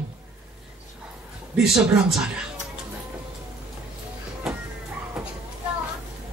di seberang sana.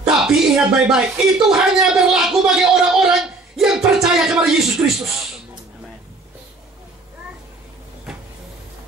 Tapi ingat baik-baik, itu hanya berlaku bagi orang-orang yang percaya kepada Yesus Kristus.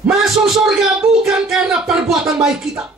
Masuk surga bukan karena perbuatan baik kita.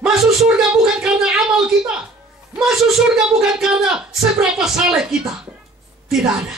Masuk surga bukan karena amal kita. Masuk surga bukan karena seberapa saleh kita. Tidak ada.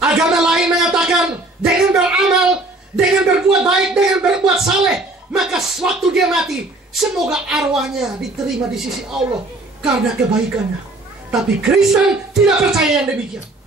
Agama lain mengatakan dengan beramal, dengan berbuat baik, dengan berbuat saleh, maka waktu dia mati, semoga arwahnya diterima di sisi Allah karena kebaikannya. Tapi Kristen tidak percaya yang demikian.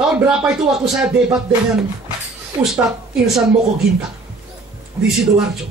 Tahun berapa itu waktu saya debat dengan Ustadz Insan Moko Ginta di Sidoarjo.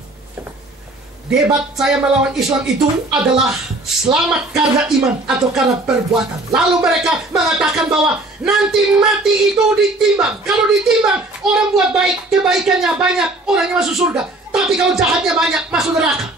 Debat saya melawan Islam itu adalah selamat karena iman atau karena perbuatan. Lalu mereka mengatakan bahwa nanti mati itu ditimbang. Kalau ditimbang, orang buat baik, kebaikannya banyak, orangnya masuk surga. Tapi kalau jahatnya banyak, masuk neraka.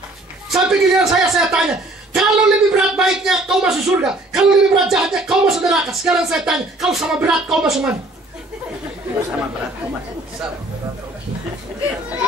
Sampai giliran saya, saya tanya, kalau lebih berat baiknya, kau masuk surga. Kalau lebih berat jahatnya, kau masuk neraka. Sekarang saya tanya, kalau sama berat, kau masuk mana? Sama berat umat.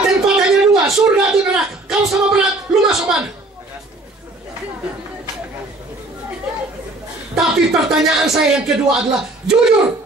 Tempat hanya dua, surga atau neraka. Kalau sama berat, lu masuk mana? Tapi pertanyaan saya yang kedua adalah jujur.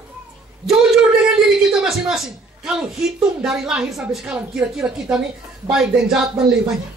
Jujur dengan diri kita masing-masing. Kalau hitung dari lahir sampai sekarang, kira-kira kita nih baik dan jahat mana lebih banyak?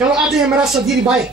Kalau ada yang merasa diri baik,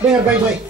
dengar baik-baik.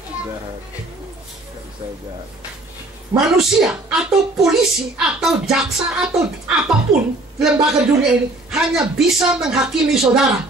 Manusia atau polisi atau jaksa atau apa pun lembaga dunia ini hanya bisa menghakimi saudara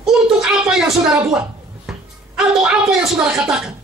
untuk apa yang saudara buat atau apa yang saudara katakan.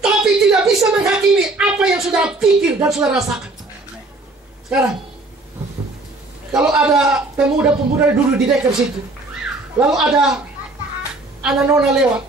Tapi tidak bisa menghakimi apa yang saudara pikir dan saudara rasakan. Sekarang, kalau ada pemuda-pemuda dulu di dekat situ, lalu ada anak nona lewat,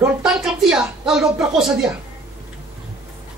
don tangkap dia, lalu don perkosa dia.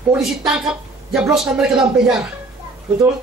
Polisi tangkap, jebloskan mereka dalam penjara. Betul?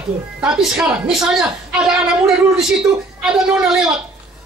Betul. Tapi sekarang, misalnya ada anak muda dulu di situ, ada nona lewat.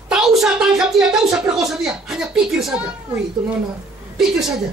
Tak usah tangkap dia, tak usah perkosa dia. Hanya pikir saja. Wih, itu nona. Pikir saja.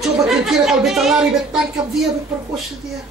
Coba kira-kira kalau beta lari, beta tangkap dia, beta perkosa dia.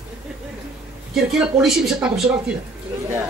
Kira-kira polisi bisa tangkap saudara tidak? Tidak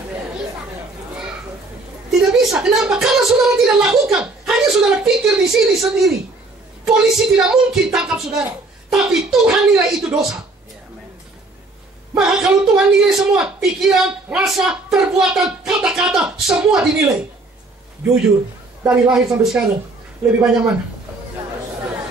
bisa. Kenapa? Karena saudara tidak lakukan. Hanya saudara pikir di sini sendiri. Polisi tidak mungkin tangkap saudara. Tapi Tuhan nilai itu dosa. Maka kalau Tuhan nilai semua, pikiran, rasa, perbuatan, kata-kata, semua dinilai. Jujur, dari lahir sampai sekarang, lebih banyak mana?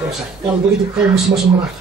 Dosa. Kalau begitu kau mesti masuk neraka.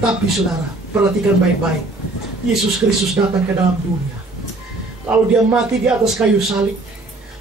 Tapi saudara, perhatikan baik-baik. Yesus Kristus datang ke dalam dunia. Lalu dia mati di atas kayu salib.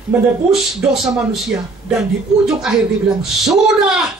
Menebus dosa manusia. Dan di ujung akhir dia bilang, Sudah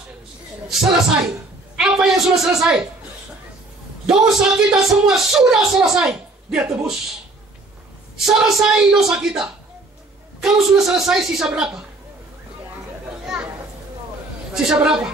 selesai. Apa yang sudah selesai? Dosa kita semua sudah selesai. Dia tebus. Selesai dosa kita. Kalau sudah selesai sisa berapa? Sisa berapa?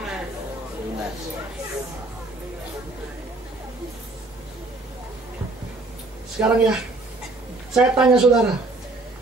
Sekarang ya, saya tanya saudara,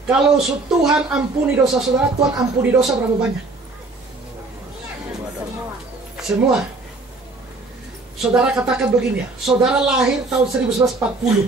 kalau Tuhan ampuni dosa saudara, Tuhan ampuni dosa berapa banyak? Semua. Saudara katakan begini ya, saudara lahir tahun 1940.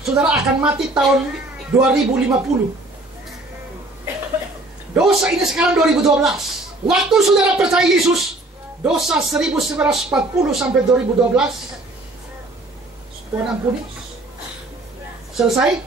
Saudara akan mati tahun 2050. Dosa ini sekarang 2012. Waktu saudara percaya Yesus, dosa 1940 sampai 2012 Tuhan ampuni. Selesai?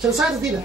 Selesai atau tidak?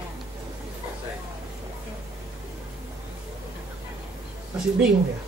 Masih bingung ya?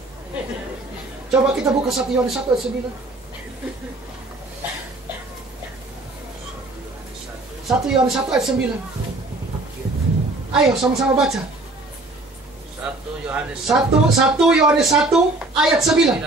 Coba kita buka 1 Yohanes 1 ayat 9. 1 Yohanes 1 ayat 9. Ayo sama-sama baca. 1 Yohanes 1 1 Yohanes 1 ayat 9.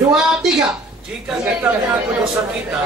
2 3. Jika kita mengaku dosa kita,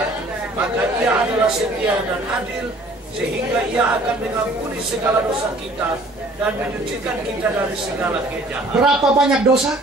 maka ia adalah setia dan adil, sehingga ia akan mengampuni segala dosa kita dan menyucikan kita dari segala kejahatan. Berapa banyak dosa?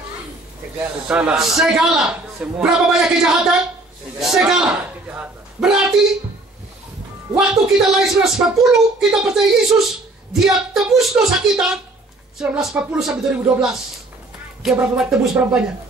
Segala. Segala. Semua. Berapa banyak kejahatan? Segala. Berarti waktu kita lahir 1940, kita percaya Yesus, dia tebus dosa kita 1940 sampai 2012. Dia berapa banyak tebus berapa banyak?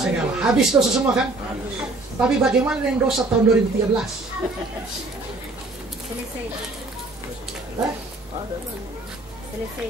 Segala. Habis dosa semua kan? Tapi bagaimana dengan dosa tahun 2013? Selesai. Hah? Selesai.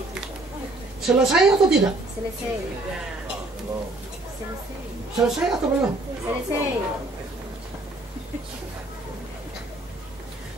Selesai atau tidak? Selesai. Selesai. Selesai atau belum? Selesai.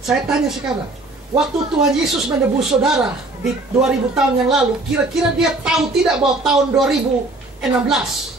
Saya tanya sekarang, waktu Tuhan Yesus menebus saudara di 2000 tahun yang lalu, kira-kira dia tahu tidak bahwa tahun 2016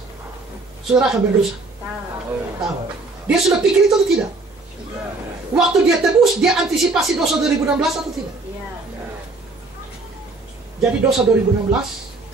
saudara akan berdosa? Tahu. Dia sudah pikir itu atau tidak? Waktu dia tebus, dia antisipasi dosa 2016 atau tidak? Ya. Jadi dosa 2016,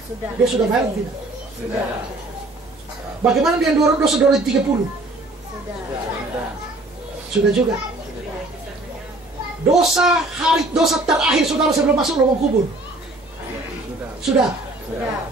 Sudah. dia sudah bayar atau tidak? Sudah. Bagaimana dengan dosa 2030? Sudah. Sudah juga. Dosa hari dosa terakhir saudara sebelum masuk lubang kubur. Sudah. Sudah.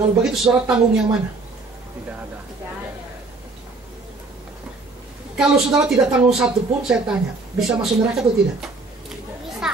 Kalau begitu saudara tanggung yang mana? Tidak ada. Tidak ada. Kalau saudara tidak tanggung satu pun, saya tanya, bisa masuk neraka atau tidak? Bisa.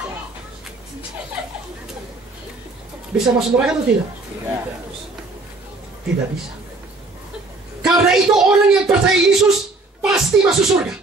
Bisa masuk neraka atau tidak? Tidak bisa. Karena itu orang yang percaya Yesus pasti masuk surga.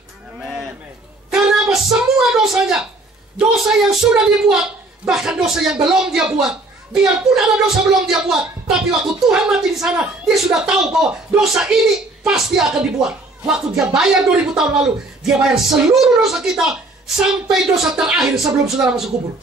Karena apa? Semua dosanya, dosa yang sudah dibuat, bahkan dosa yang belum dia buat. Biarpun ada dosa belum dia buat, tapi waktu Tuhan mati di sana, dia sudah tahu bahwa dosa ini pasti akan dibuat. Waktu dia bayar 2000 tahun lalu, dia bayar seluruh dosa kita sampai dosa terakhir sebelum saudara masuk kubur.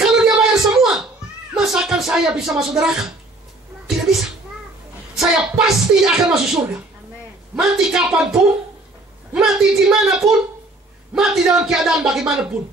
Kalau dia bayar semua, masakan saya bisa masuk neraka? Tidak bisa. Saya pasti akan masuk surga. Amin. Mati kapan pun, mati di mana pun, mati dalam keadaan bagaimanapun.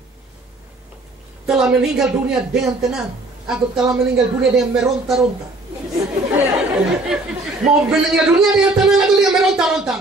Telah meninggal dunia dengan tenang. Aku telah meninggal dunia dengan meronta-ronta. Mau meninggal dunia dengan tenang atau dengan meronta-ronta.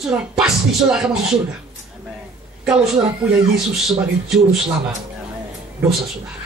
Saudara pasti saudara akan masuk surga. Kalau saudara punya Yesus sebagai juru selamat dosa saudara.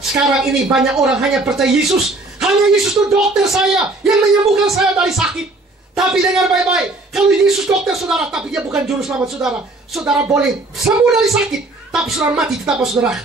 Sekarang ini banyak orang hanya percaya Yesus. Hanya Yesus itu dokter saya yang menyembuhkan saya dari sakit. Tapi dengar baik-baik, kalau Yesus dokter saudara, tapi dia bukan juru selamat saudara. Saudara boleh sembuh dari sakit, tapi saudara mati tetap neraka.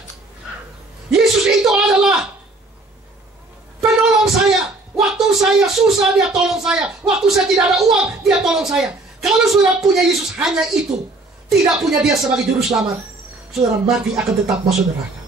Yesus itu adalah penolong saya. Waktu saya susah, dia tolong saya. Waktu saya tidak ada uang, dia tolong saya. Kalau saudara punya Yesus hanya itu, tidak punya dia sebagai juru selamat, saudara mati akan tetap masuk neraka.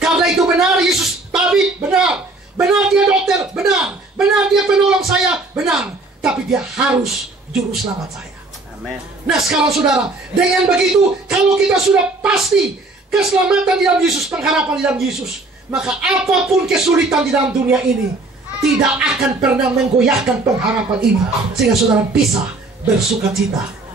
Karena itu benar Yesus tabib, benar. Benar dia dokter, benar. Benar dia penolong saya, benar. Tapi dia harus juru selamat saya. Amin. Nah sekarang saudara, dengan begitu kalau kita sudah pasti keselamatan di dalam Yesus, pengharapan di dalam Yesus, maka apa pun kesulitan di dalam dunia ini tidak akan pernah menggoyahkan pengharapan ini sehingga saudara bisa bersuka cita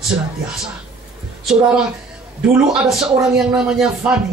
senantiasa. Saudara, dulu ada seorang yang namanya Fani.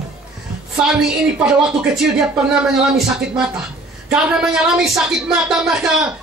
Fani ini pada waktu kecil dia pernah mengalami sakit mata. Karena mengalami sakit mata maka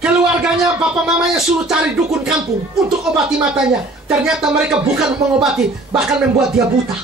Keluarganya, bapak mamanya suruh cari dukun kampung untuk obati matanya. Ternyata mereka bukan mengobati, bahkan membuat dia buta.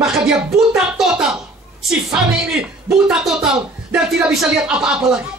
Maka dia buta total. Si Fanny ini buta total dan tidak bisa lihat apa-apa lagi.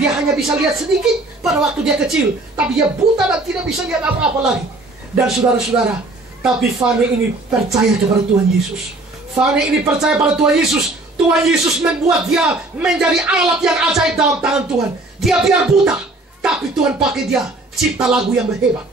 Dia hanya bisa lihat sedikit pada waktu dia kecil, tapi dia buta dan tidak bisa lihat apa-apa lagi. Dan saudara-saudara, tapi Fanny ini percaya kepada Tuhan Yesus. Fanny ini percaya pada Tuhan Yesus. Tuhan Yesus membuat dia menjadi alat yang ajaib dalam tangan Tuhan. Dia biar buta, tapi Tuhan pakai dia cipta lagu yang hebat.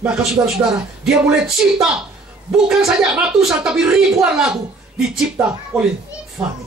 Maka saudara-saudara, dia mulai cipta bukan saja ratusan tapi ribuan lagu dicipta oleh Fanny.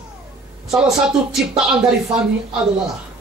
Salah satu ciptaan dari Fanny adalah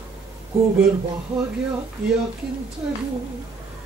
Ku berbahagia yakin teguh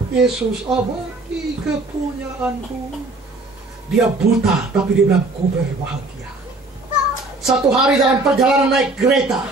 Yesus abadi kepunyaanku. Dia buta tapi dia bilang ku berbahagia. Satu hari dalam perjalanan naik kereta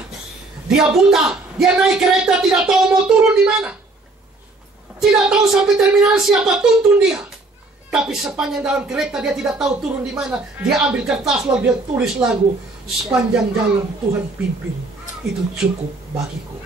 Dia buta. Dia naik kereta tidak tahu mau turun di mana. Tidak tahu sampai terminal siapa tuntun dia tapi sepanjang dalam kereta dia tidak tahu turun di mana. Dia ambil kertas lalu dia tulis lagu. Sepanjang jalan Tuhan pimpin. Itu cukup bagiku.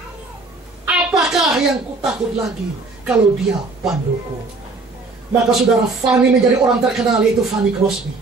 Apakah yang ku takut lagi kalau dia panduku? Maka saudara Fanny menjadi orang terkenal yaitu Fanny Crosby.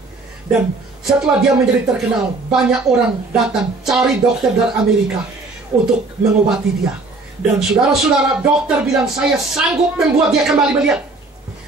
Dan setelah dia menjadi terkenal, banyak orang datang cari dokter dari Amerika untuk mengobati dia. Dan saudara-saudara dokter bilang saya sanggup membuat dia kembali melihat.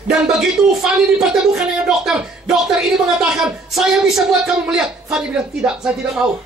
Dan begitu Fanny dipertemukan dengan dokter, dokter ini mengatakan, saya bisa buat kamu melihat. Fanny bilang, tidak, saya tidak mau.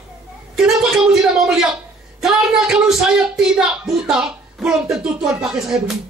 Kenapa kamu tidak mau melihat? Karena kalau saya tidak buta, belum tentu Tuhan pakai saya begini.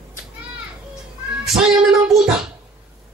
Saya memang buta.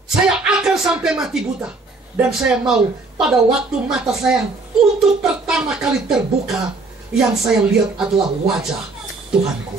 Saya akan sampai mati buta. Dan saya mau pada waktu mata saya untuk pertama kali terbuka, yang saya lihat adalah wajah Tuhanku.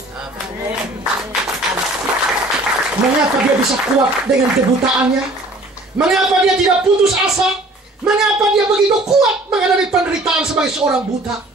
Mengapa dia bisa kuat dengan kebutaannya? Mengapa dia tidak putus asa? Mengapa dia begitu kuat menghadapi penderitaan sebagai seorang buta?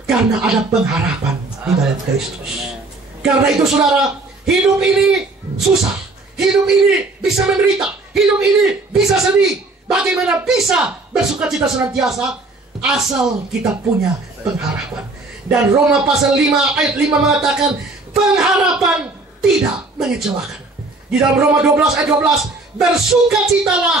Karena ada pengharapan di dalam Kristus. Karena itu saudara, hidup ini susah. Hidup ini bisa menderita. Hidup ini bisa sedih. Bagaimana bisa bersuka cita senantiasa? Asal kita punya pengharapan. Dan Roma pasal 5 ayat 5 mengatakan pengharapan tidak mengecewakan. Di dalam Roma 12 ayat 12, bersukacitalah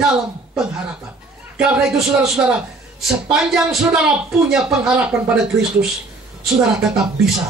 dalam pengharapan. Karena itu saudara-saudara, sepanjang saudara punya pengharapan pada Kristus, saudara tetap bisa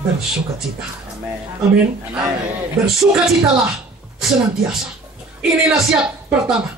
bersukacita. Amin. Bersukacitalah senantiasa. Ini nasihat pertama.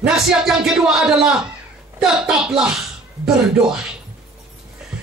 Nasihat yang kedua adalah tetaplah berdoa.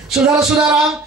Saudara-saudara,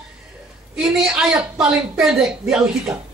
ini ayat paling pendek di Alkitab.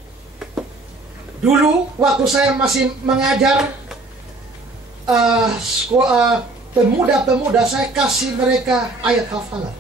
Dulu waktu saya masih mengajar uh, sekolah pemuda-pemuda, saya kasih mereka ayat hafalan.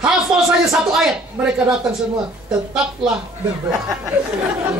Hafal saja satu ayat, mereka datang semua. Tetaplah berdoa.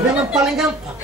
Memang paling gampang.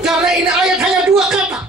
Karena ini ayat hanya dua kata.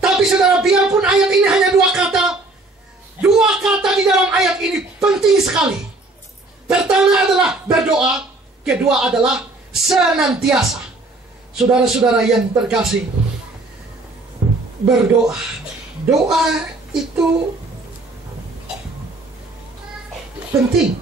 Tapi saudara, biarpun ayat ini hanya dua kata, dua kata di dalam ayat ini penting sekali. Pertama adalah berdoa, kedua adalah senantiasa. Saudara-saudara yang terkasih, berdoa. Doa itu penting.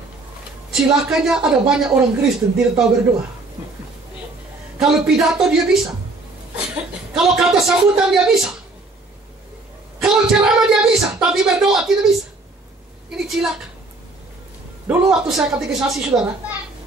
Cilakanya ada banyak orang Kristen tidak tahu berdoa. Kalau pidato dia bisa. Kalau kata sambutan dia bisa. Kalau ceramah dia bisa, tapi berdoa tidak bisa. Ini cilaka. Dulu waktu saya katekisasi saudara,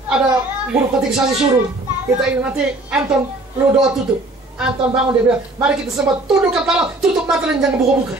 ada guru katekisasi suruh kita ini nanti Anton lu doa tutup. Anton bangun dia bilang, mari kita semua tunduk kepala, tutup mata dan jangan buka-buka.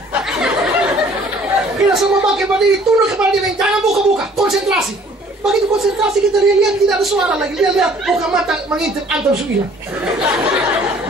kita semua pakai berdiri, tunduk kepala dia, jangan buka-buka, konsentrasi. Begitu konsentrasi kita lihat-lihat tidak ada suara lagi, lihat-lihat buka mata mengintip Anton Sugilan.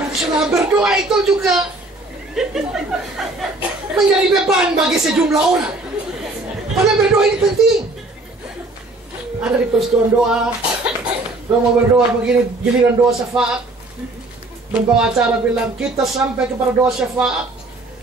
Nanti saudara berdoa itu juga menjadi beban bagi sejumlah orang. Padahal berdoa ini penting. Ada di persetujuan doa, kalau mau berdoa begini, giliran doa syafaat. Membawa acara bilang, kita sampai kepada doa syafaat.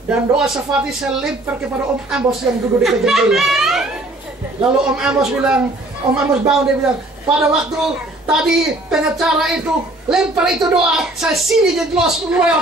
Dan doa syafaat saya lempar kepada Om Amos yang duduk di jendela. Lalu Om Amos bilang, Om Amos bangun dia bilang, pada waktu tadi pengacara itu lempar itu doa, saya sini jadi los royal.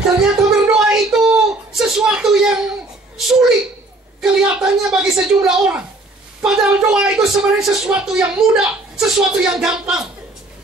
Ternyata berdoa itu sesuatu yang sulit kelihatannya bagi sejumlah orang. Padahal doa itu sebenarnya sesuatu yang mudah, sesuatu yang gampang.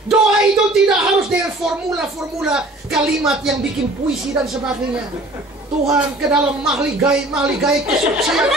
Doa itu tidak harus dengan formula-formula kalimat yang bikin puisi dan sebagainya. Tuhan ke dalam mahligai mahligai kesucian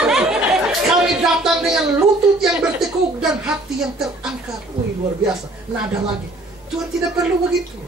kami datang dengan lutut yang bertekuk dan hati yang terangkat. Wih luar biasa. Nada lagi. Tuhan tidak perlu begitu.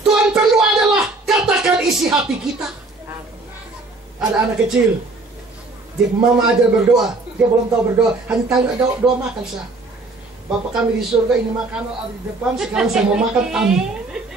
Tuhan perlu adalah katakan isi hati kita. Ada anak kecil. Dia mama ajar berdoa. Dia belum tahu berdoa. Hanya tahu doa, doa makan sah. Bapak kami di surga ini makanan ada di depan. Sekarang saya mau makan amin.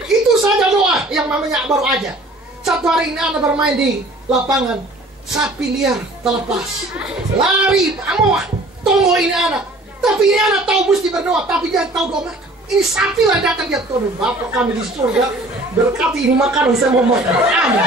Itu saja doa yang mamanya baru aja. Satu hari ini anak bermain di lapangan. Sapi liar terlepas. Lari, mau tunggu ini anak. Tapi ini anak tahu mesti berdoa. Tapi dia tahu doa makan. Ini sapi lah datang dia tunggu. Bapak kami di surga berkati ini makanan saya mau makan. Amin.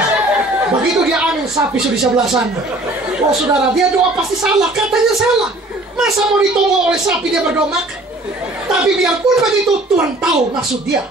Begitu dia amin sapi sudah di sebelah sana. Oh saudara dia doa pasti salah. Katanya salah. Masa mau ditunggu oleh sapi dia berdoa makan? Tapi biarpun begitu Tuhan tahu maksud dia.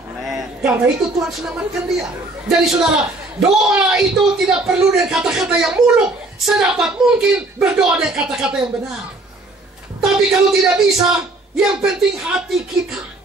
Karena itu Tuhan selamatkan dia. Jadi saudara, doa itu tidak perlu dengan kata-kata yang muluk. Sedapat mungkin berdoa dengan kata-kata yang benar. Tapi kalau tidak bisa, yang penting hati kita.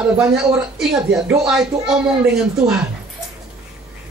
Ada banyak orang, ingat ya, doa itu omong dengan Tuhan.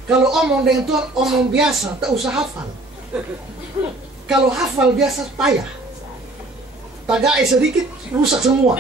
Kalau omong dengan Tuhan, omong biasa, tak usah hafal. Kalau hafal biasa payah. Tagai sedikit rusak semua.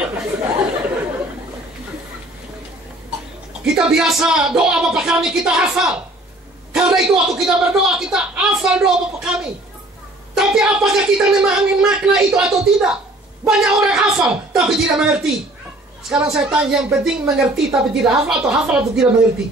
Kita biasa doa Bapak kami kita hafal. Karena itu waktu kita berdoa kita hafal doa Bapak kami. Tapi apakah kita memahami makna itu atau tidak? Banyak orang hafal tapi tidak mengerti. Sekarang saya tanya yang penting mengerti tapi tidak hafal atau hafal atau tidak mengerti?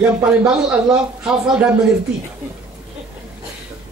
Yang paling bagus adalah hafal dan mengerti.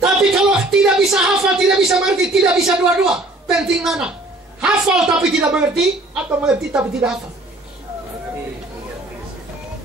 Tapi kalau tidak bisa hafal, tidak bisa mengerti, tidak bisa dua-dua. Penting mana? Hafal tapi tidak mengerti atau mengerti tapi tidak hafal?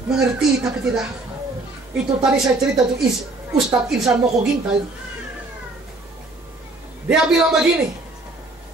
Mengerti tapi tidak hafal. Itu tadi saya cerita tuh Ustadz Insan Moko Ginta itu. Dia bilang begini.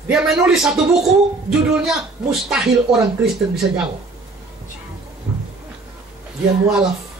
Dia menulis satu buku judulnya Mustahil Orang Kristen Bisa Jawab. Dia mualaf.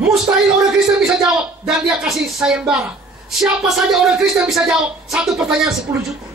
Mustahil orang Kristen bisa jawab dan dia kasih sayembara. Siapa saja orang Kristen bisa jawab satu pertanyaan 10 juta.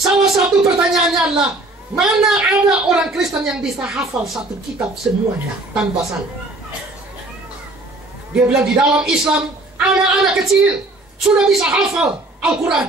Salah satu pertanyaannya adalah mana ada orang Kristen yang bisa hafal satu kitab semuanya tanpa salah? Dia bilang di dalam Islam anak-anak kecil sudah bisa hafal Al-Quran.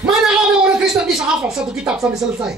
Mana ada orang Kristen bisa hafal satu kitab sampai selesai?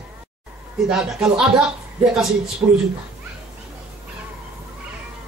Tidak ada. Kalau ada, dia kasih 10 juta.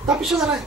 Tapi saudara,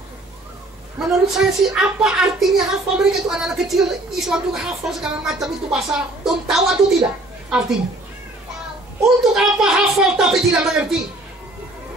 menurut saya sih apa artinya hafal mereka itu anak-anak kecil Islam juga hafal segala macam itu bahasa Tuh tahu atau tidak artinya untuk apa hafal tapi tidak mengerti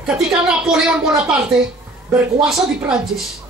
ketika Napoleon Bonaparte berkuasa di Perancis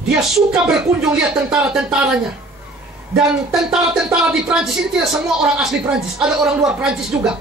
dia suka berkunjung lihat tentara-tentaranya dan tentara-tentara di Perancis ini tidak semua orang asli Perancis ada orang luar Perancis juga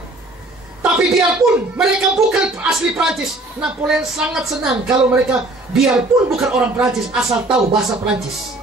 tapi biarpun mereka bukan asli Prancis, Napoleon sangat senang kalau mereka biarpun bukan orang Prancis asal tahu bahasa Prancis.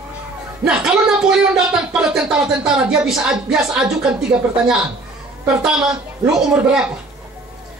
Nah, kalau Napoleon datang pada tentara-tentara, dia bisa biasa ajukan tiga pertanyaan. Pertama, lu umur berapa?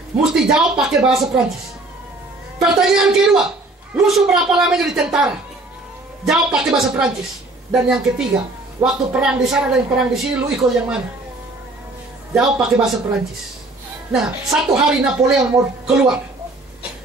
Mesti jawab pakai bahasa Prancis. Pertanyaan kedua, lu sudah berapa lama jadi tentara? Jawab pakai bahasa Prancis. Dan yang ketiga, waktu perang di sana dan perang di sini, lu ikut yang mana? Jawab pakai bahasa Prancis. Nah, satu hari Napoleon mau keluar.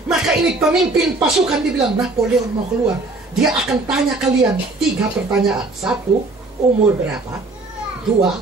Maka ini pemimpin pasukan dibilang Napoleon mau keluar. Dia akan tanya kalian tiga pertanyaan. Satu, umur berapa? Dua,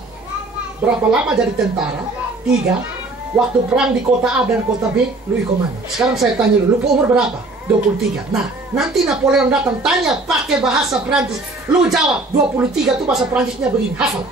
berapa lama jadi tentara? Tiga, waktu perang di kota A dan kota B, lu ikut mana? Sekarang saya tanya lu, lu umur berapa? 23. Nah, nanti Napoleon datang tanya pakai bahasa Prancis. Lu jawab 23 itu bahasa Prancisnya begini, hafal.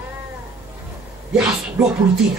Ya hafal 23.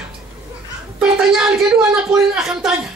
Pertanyaan kedua Napoleon akan tanya.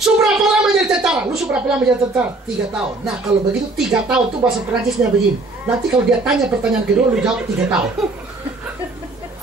Seberapa lama jadi tentara? Lu seberapa lama jadi tentara? Tiga tahun. Nah kalau begitu tiga tahun tuh bahasa Perancisnya begini. Nanti kalau dia tanya pertanyaan kedua, lu jawab tiga tahun.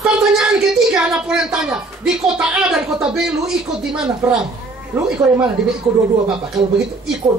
Pertanyaan ketiga Napoleon tanya, di kota A dan kota B lu ikut di mana perang? Lu ikut yang mana? Dia ikut dua-dua bapak. Kalau begitu ikut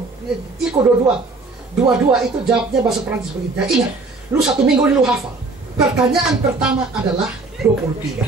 ikut dua-dua. Dua-dua itu jawabnya bahasa Perancis begitu. Nah, ingat, lu satu minggu ini lu hafal. Pertanyaan pertama adalah 23.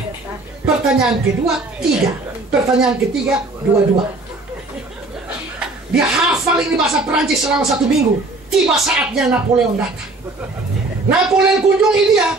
Pertanyaan kedua, 3. Pertanyaan ketiga, 22. Dia hafal ini bahasa Perancis selama satu minggu. Tiba saatnya Napoleon datang. Napoleon kunjungi dia.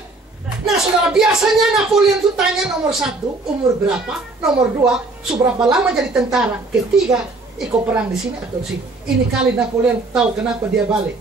Nah saudara, biasanya Napoleon itu tanya nomor satu, umur berapa, nomor dua, seberapa lama jadi tentara, ketiga, ikut perang di sini atau di sini. Ini kali Napoleon tahu kenapa dia balik.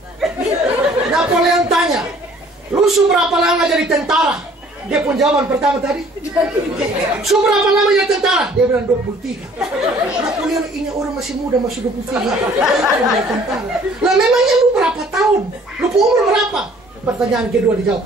Napoleon tanya, lu seberapa lama jadi tentara? Dia pun jawaban pertama tadi, seberapa lama jadi tentara? Dia bilang 23. Napoleon ini orang masih muda, masih 23. Dia tentara. Lah memangnya lu berapa tahun? Lu umur berapa? Pertanyaan kedua dijawab.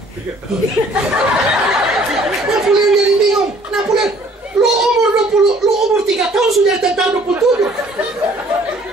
Napoleon jadi bingung. Napoleon, lu umur 20, lu umur 3 tahun sudah tentara 27.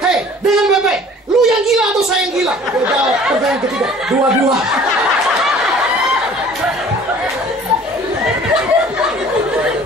Hei, dengan baik-baik. Lu yang gila atau saya yang gila? Dia jawab pertanyaan ketiga. Dua-dua.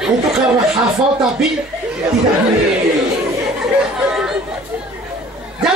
Itu karena hafal tapi tidak mengerti.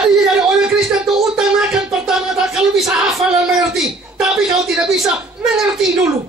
Jadi jadi orang Kristen itu utamakan pertama-tama kalau bisa hafal dan mengerti. Tapi kalau tidak bisa, mengerti dulu.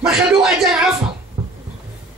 Maka doa yang hafal.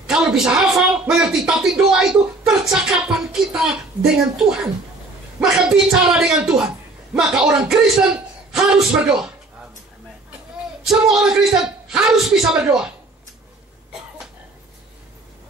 Kalau bisa hafal, mengerti. Tapi doa itu percakapan kita dengan Tuhan. Maka bicara dengan Tuhan. Maka orang Kristen harus berdoa. Semua orang Kristen harus bisa berdoa.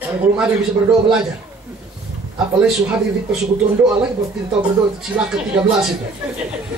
Kalau belum ada yang bisa berdoa belajar. Apalagi sudah hadir di persekutuan doa lagi tahu berdoa sila ke-13 itu.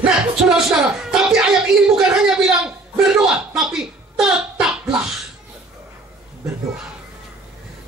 Nah, saudara-saudara, tapi ayat ini bukan hanya bilang berdoa, tapi tetaplah berdoa.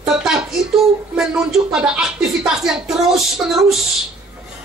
Tetap itu menunjuk pada aktivitas yang terus-menerus.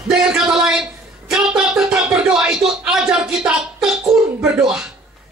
Dengan kata lain, kata tetap berdoa itu ajar kita tekun berdoa.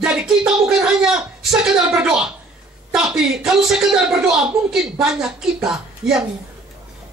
Jadi kita bukan hanya sekedar berdoa, tapi kalau sekedar berdoa mungkin banyak kita yang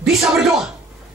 bisa berdoa.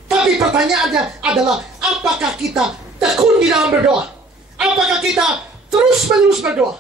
Tapi pertanyaannya adalah apakah kita tekun di dalam berdoa? Apakah kita terus-menerus berdoa?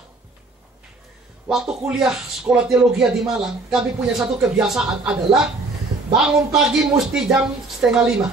Waktu kuliah sekolah teologi di Malang, kami punya satu kebiasaan adalah bangun pagi mesti jam setengah lima.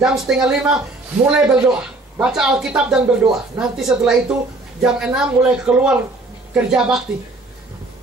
Jam setengah lima mulai berdoa. Baca Alkitab dan berdoa. Nanti setelah itu jam enam mulai keluar kerja bakti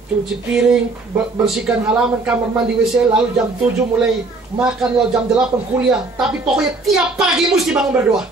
cuci piring, bersihkan halaman, kamar mandi WC, lalu jam 7 mulai makan, lalu jam 8 kuliah. Tapi pokoknya tiap pagi mesti bangun berdoa.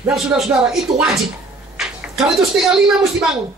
Dan saudara-saudara, itu wajib. Karena itu setengah lima mesti bangun.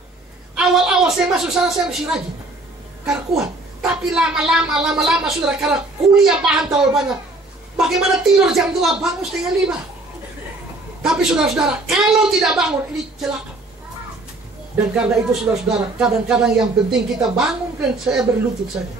Awal-awal saya masuk sana, saya masih rajin. Karena kuat. Tapi lama-lama, lama-lama, saudara, karena kuliah paham terlalu banyak. Bagaimana tidur jam 2, bangun setengah lima. Tapi saudara-saudara, kalau tidak bangun, ini celaka. Dan karena itu saudara-saudara, kadang-kadang yang penting kita bangun dan saya berlutut saja.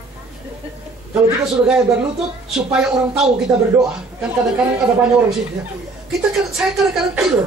Kalau kita sudah gaya berlutut, supaya orang tahu kita berdoa. Kan kadang-kadang ada banyak orang sini. Ya. Kita kan, saya kadang-kadang tidur.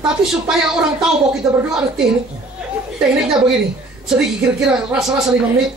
Tapi supaya orang tahu bahwa kita berdoa ada tekniknya. Tekniknya begini. Sedikit kira-kira rasa-rasa 5 menit.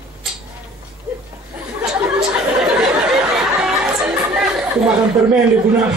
Itu makan permen di punah.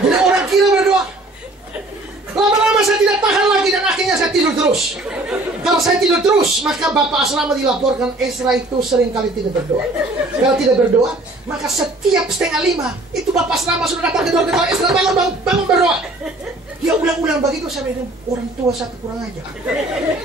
Jadi orang kira berdoa. Lama-lama saya tidak tahan lagi dan akhirnya saya tidur terus. Kalau saya tidur terus, maka Bapak Asrama dilaporkan Esra itu sering kali tidak berdoa. Kalau tidak berdoa, maka setiap setengah lima, itu Bapak Asrama sudah datang ke doa Esra bangun, bangun, bangun berdoa. Dia ulang-ulang begitu, saya bilang, orang tua satu kurang aja.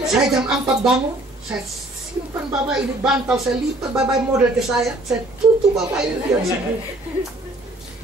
Saya jam 4 bangun, saya simpan Bapak ini bantal, saya lipat Bapak model ke saya, saya tutup Bapak ini.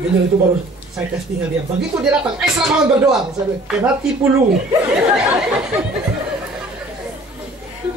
Dia itu baru saya tes tinggal dia. Begitu dia datang, bangun berdoa. Saya bilang, kena tipu lu.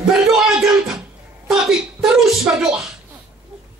berdoa gampang, tapi terus berdoa.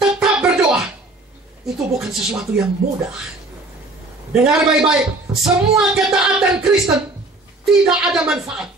Tetap berdoa. Itu bukan sesuatu yang mudah. Dengar baik-baik, semua ketaatan Kristen tidak ada manfaat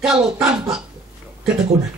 kalau tanpa ketekunan.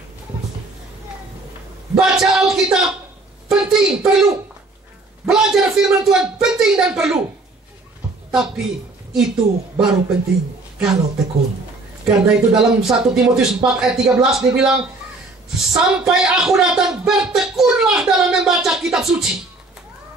Baca Alkitab penting, perlu. Belajar firman Tuhan penting dan perlu. Tapi itu baru penting kalau tekun. Karena itu dalam 1 Timotius 4 ayat 13 dia bilang, Sampai aku datang bertekunlah dalam membaca kitab suci.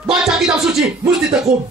Baca kitab suci, mesti tekun.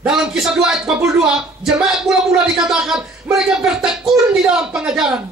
Dalam kisah 2 ayat 42, jemaat mula-mula dikatakan mereka bertekun di dalam pengajaran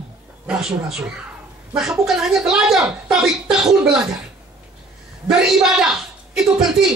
rasul-rasul. Maka bukan hanya belajar, tapi tekun belajar. Beribadah, itu penting.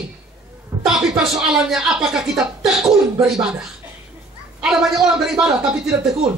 Tapi persoalannya apakah kita tekun beribadah? Ada banyak orang beribadah tapi tidak tekun.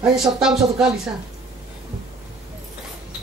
Hanya satu tahun satu kali sah.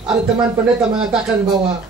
Ada teman pendeta mengatakan bahwa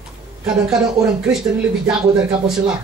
kadang-kadang orang Kristen lebih jago dari kapal selam.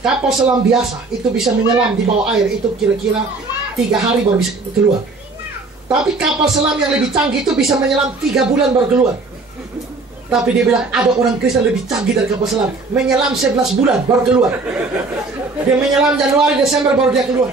Kapal selam biasa itu bisa menyelam di bawah air itu kira-kira tiga hari baru bisa keluar. Tapi kapal selam yang lebih canggih itu bisa menyelam tiga bulan baru keluar. Tapi dia bilang ada orang Kristen lebih canggih dari kapal selam. Menyelam 11 bulan baru keluar. Dia menyelam Januari, Desember baru dia keluar.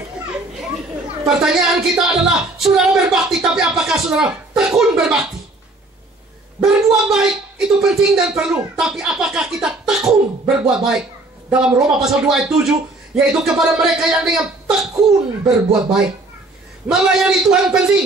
Pertanyaan kita adalah, saudara berbakti, tapi apakah saudara tekun berbakti? Berbuat baik itu penting dan perlu, tapi apakah kita tekun berbuat baik? Dalam Roma pasal 2 ayat 7, yaitu kepada mereka yang dengan tekun berbuat baik. Melayani Tuhan penting,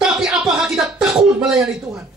tapi apakah kita tekun melayani Tuhan?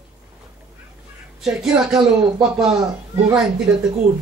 Saya kira kalau Bapak Burain tidak tekun,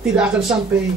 tidak akan sampai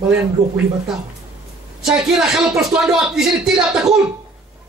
melayani 25 tahun. Saya kira kalau persetujuan doa di sini tidak tekun,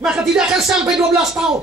maka tidak akan sampai 12 tahun.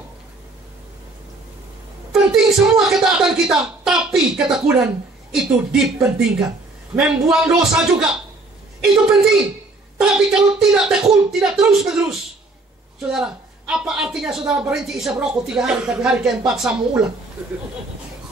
Penting semua ketaatan kita, tapi ketekunan itu dipentingkan. Membuang dosa juga, itu penting. Tapi kalau tidak tekun, tidak terus menerus. Saudara, apa artinya saudara berhenti isap rokok tiga hari, tapi hari keempat sama ulang?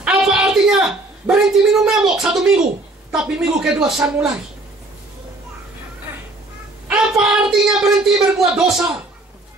Apa artinya berhenti minum mabok satu minggu, tapi minggu kedua sama lagi? Apa artinya berhenti berbuat dosa?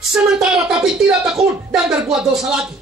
Sementara tapi tidak tekun dan berbuat dosa lagi.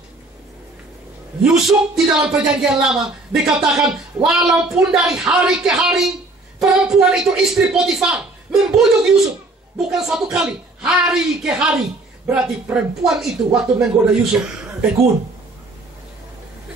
Yusuf di dalam perjanjian lama dikatakan walaupun dari hari ke hari perempuan itu istri Potifar membujuk Yusuf bukan satu kali hari ke hari berarti perempuan itu waktu menggoda Yusuf tekun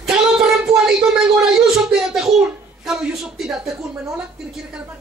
kalau perempuan itu menggoda Yusuf dengan tekun kalau Yusuf tidak tekun menolak kira-kira kenapa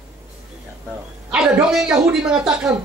ada dongeng Yahudi mengatakan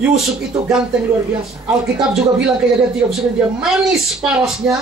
Yusuf itu ganteng luar biasa. Alkitab juga bilang kejadian 39 dia manis parasnya,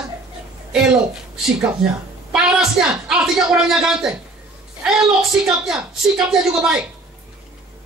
elok sikapnya. Parasnya artinya orangnya ganteng. Elok sikapnya, sikapnya juga baik.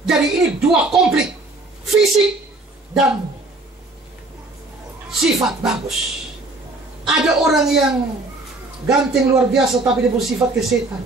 Jadi ini dua konflik, fisik dan sifat bagus. Ada orang yang ganteng luar biasa tapi dia bersifat kesetan.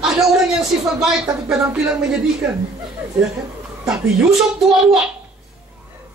Ada orang yang sifat baik tapi penampilan menyedihkan. Ya kan? Tapi Yusuf dua-dua.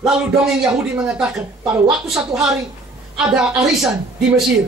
Lalu dongeng Yahudi mengatakan pada waktu satu hari ada arisan di Mesir.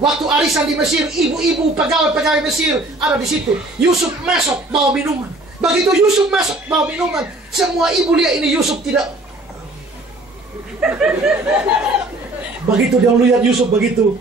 Waktu arisan di Mesir, ibu-ibu pegawai-pegawai Mesir ada di situ. Yusuf masuk bawa minuman. Begitu Yusuf masuk bawa minuman, semua ibu lihat ini Yusuf tidak. Begitu dia lihat Yusuf begitu,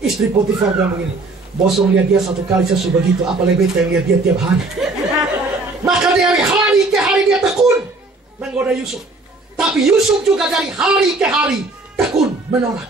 istri Potifar bilang begini, Bosong lihat dia satu kali sesu begitu, apa lebih yang lihat dia tiap hari. Maka dari hari ke hari dia tekun menggoda Yusuf. Tapi Yusuf juga dari hari ke hari tekun menolak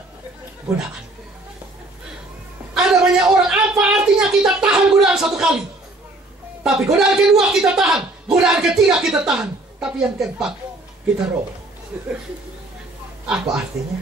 godaan. Ada banyak orang, apa artinya kita tahan godaan satu kali? Tapi godaan kedua kita tahan, godaan ketiga kita tahan. Tapi yang keempat kita roboh. Apa artinya?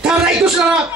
Karena itu saudara,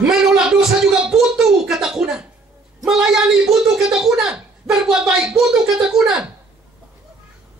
menolak dosa juga butuh ketekunan. Melayani butuh ketekunan. Berbuat baik butuh ketekunan.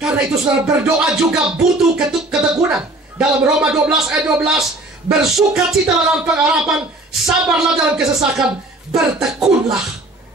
Karena itu saudara berdoa juga butuh ketekunan. Dalam Roma 12 ayat 12, bersuka cita dalam pengharapan, sabarlah dalam kesesakan, bertekunlah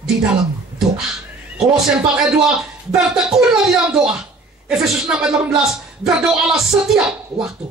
di dalam doa. Kolose 4 ayat 2, bertekunlah di dalam doa. Efesus 6 ayat 18, berdoalah setiap waktu.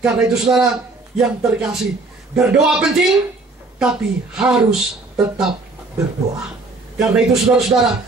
Karena itu saudara yang terkasih, berdoa penting, tapi harus tetap berdoa. Karena itu saudara-saudara,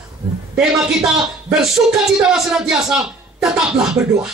tema kita bersuka cita senantiasa, tetaplah berdoa.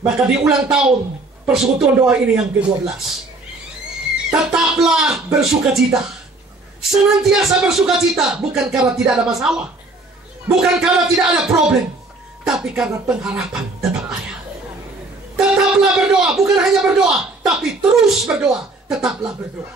Maka di ulang tahun persekutuan doa ini yang ke-12. Tetaplah bersuka cita. Senantiasa bersuka cita, bukan karena tidak ada masalah. Bukan karena tidak ada problem, tapi karena pengharapan tetap ada. Tetaplah berdoa, bukan hanya berdoa, tapi terus berdoa. Tetaplah berdoa.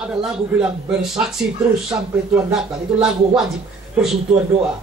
Ada lagu bilang bersaksi terus sampai Tuhan datang. Itu lagu wajib persekutuan doa.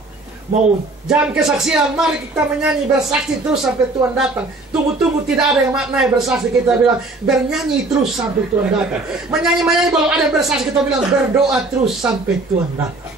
Mau jam kesaksian, mari kita menyanyi bersaksi terus sampai Tuhan datang. Tunggu-tunggu tidak ada yang maknai bersaksi. Kita bilang bernyanyi terus sampai Tuhan datang. Menyanyi-menyanyi belum ada yang bersaksi. Kita bilang berdoa terus sampai Tuhan datang.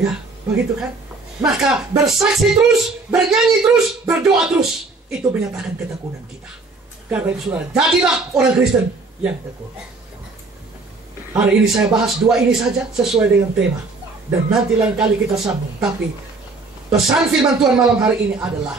Ya, begitu kan? Maka bersaksi terus, bernyanyi terus, berdoa terus. Itu menyatakan ketekunan kita. Karena itu saudara, jadilah orang Kristen yang tekun. Hari ini saya bahas dua ini saja sesuai dengan tema. Dan nanti lain kali kita sambung. Tapi pesan firman Tuhan malam hari ini adalah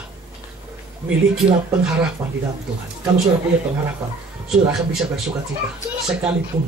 milikilah pengharapan di dalam Tuhan. Kalau saudara punya pengharapan, saudara akan bisa bersuka cita sekalipun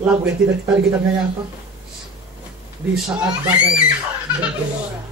lagu yang tidak tadi kita nyanyi apa? Di saat badai bergelora,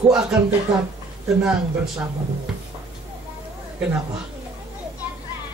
ku akan tetap tenang bersamamu. Kenapa?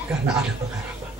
Karena ada pengharapan.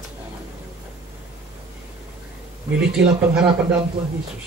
Milikilah pengharapan dalam Tuhan Yesus.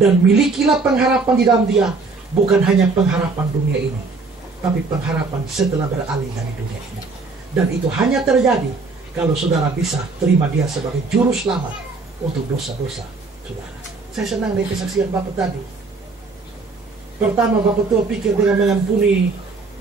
Dan milikilah pengharapan di dalam dia. Bukan hanya pengharapan dunia ini. Tapi pengharapan setelah beralih dari dunia ini. Dan itu hanya terjadi kalau saudara bisa terima dia sebagai juru selamat untuk dosa-dosa saudara. Saya senang dari kesaksian Bapak tadi. Pertama Bapak tua pikir dengan mengampuni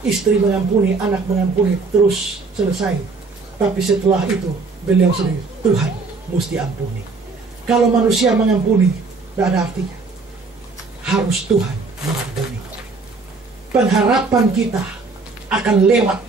istri mengampuni, anak mengampuni, terus selesai. Tapi setelah itu beliau sendiri, Tuhan mesti ampuni. Kalau manusia mengampuni, tidak ada artinya. Harus Tuhan mengampuni. Pengharapan kita akan lewat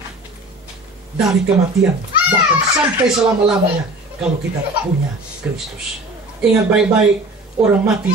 dari kematian bahkan sampai selama-lamanya kalau kita punya Kristus. Ingat baik-baik orang mati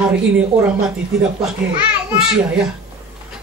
hari ini orang mati tidak pakai usia ya.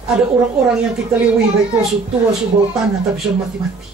Ada orang-orang yang kita liwi baik tua su tua su bau tanah tapi sudah mati-mati.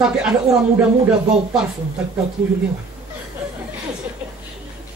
Tapi ada orang muda-muda bau parfum tapi tahu tuyul lewat.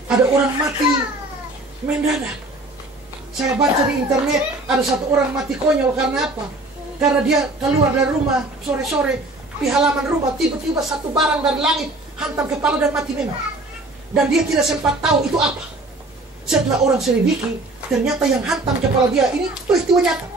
Ada orang mati mendadak. Saya baca di internet ada satu orang mati konyol karena apa? Karena dia keluar dari rumah sore-sore di halaman rumah tiba-tiba satu barang dari langit hantam kepala dan mati memang. Dan dia tidak sempat tahu itu apa. Setelah orang selidiki, ternyata yang hantam kepala dia ini peristiwa nyata.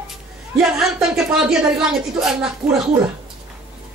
Yang hantam kepala dia dari langit itu adalah kura-kura.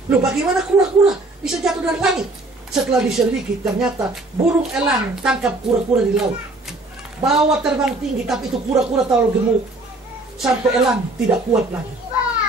Loh bagaimana kura-kura bisa jatuh dari langit? Setelah diselidiki ternyata burung elang tangkap kura-kura di laut. Bawa terbang tinggi tapi itu kura-kura terlalu gemuk. Sampai elang tidak kuat lagi.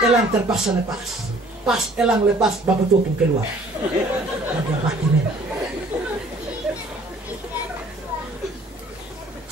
Elang terpaksa lepas. Pas elang lepas, bapak tua pun keluar. Dia mati.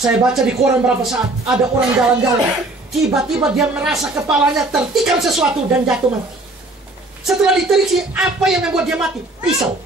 Saya baca di koran berapa saat ada orang jalan-jalan, tiba-tiba dia merasa kepalanya tertikam sesuatu dan jatuh mati. Setelah diteriksi, apa yang membuat dia mati? Pisau.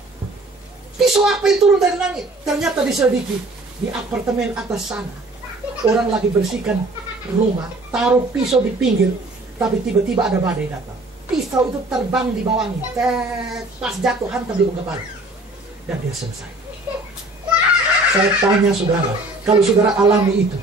Pisau apa yang turun dari langit? Ternyata diselidiki di apartemen atas sana. Orang lagi bersihkan rumah, taruh pisau di pinggir, tapi tiba-tiba ada badai datang. Pisau itu terbang di bawah angin, pas jatuh hantam di kepala, dan dia selesai. Saya tanya saudara, kalau saudara alami itu,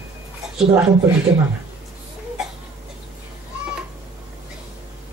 saudara akan pergi ke mana?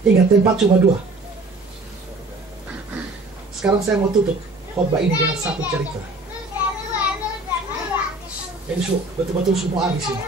Ingat tempat cuma dua. Sekarang saya mau tutup khotbah ini dengan satu cerita. Su, betul-betul semua habis ini.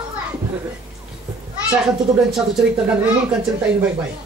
Saya akan tutup dengan satu cerita dan renungkan cerita ini baik-baik.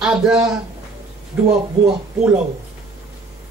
Ada dua buah pulau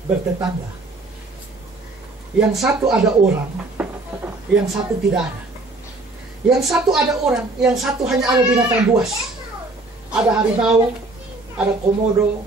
bertetangga. Yang satu ada orang, yang satu tidak ada. Yang satu ada orang, yang satu hanya ada binatang buas. Ada harimau, ada komodo,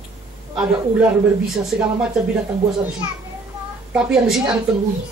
ada ular berbisa, segala macam binatang buas ada di sini. Tapi yang di sini ada penghuni.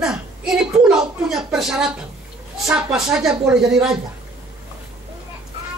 Nah, ini pulau punya persyaratan. Siapa saja boleh jadi raja.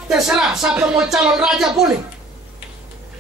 Terserah, siapa mau calon raja boleh.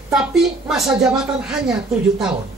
Tapi masa jabatan hanya tujuh tahun.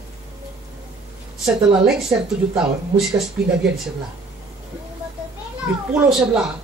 Setelah lengser tujuh tahun, mesti kasih pindah dia di sebelah. Di pulau sebelah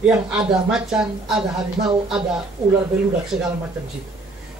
yang ada macan, ada harimau, ada ular beludak segala macam situ.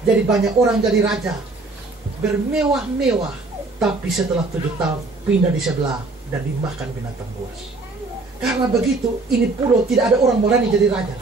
Jadi banyak orang jadi raja, bermewah-mewah, tapi setelah tujuh tahun pindah di sebelah dan dimakan binatang buas. Karena begitu, ini pulau tidak ada orang berani jadi raja.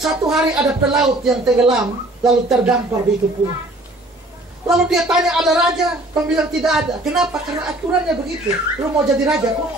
Satu hari ada pelaut yang tenggelam, lalu terdampar di itu pulau. Lalu dia tanya ada raja, bilang tidak ada. Kenapa? Karena aturannya begitu. Lu mau jadi raja kok?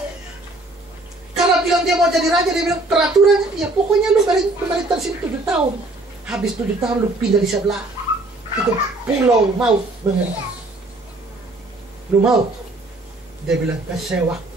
Karena bilang dia mau jadi raja, dia bilang peraturannya, ya pokoknya lu balik kembali sini tujuh tahun. Habis tujuh tahun lu pindah di sebelah. Itu pulau maut mengerikan. Lu mau? Dia bilang, kasih waktu.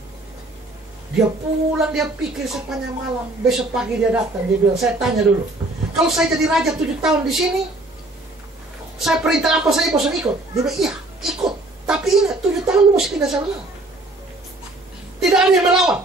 Dia pulang, dia pikir sepanjang malam. Besok pagi dia datang, dia bilang, saya tanya dulu. Kalau saya jadi raja tujuh tahun di sini, saya perintah apa saya bosan ikut? Dia bilang, iya, ikut. Tapi ingat, tujuh tahun lu mesti pindah sebelah. Tidak ada yang melawan.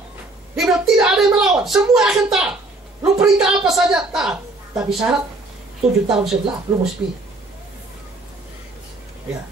Dia bilang, tidak ada yang melawan. Semua akan taat. Lu perintah apa saja, taat. Tapi syarat, tujuh tahun sebelah, lu mesti pilih. Ya.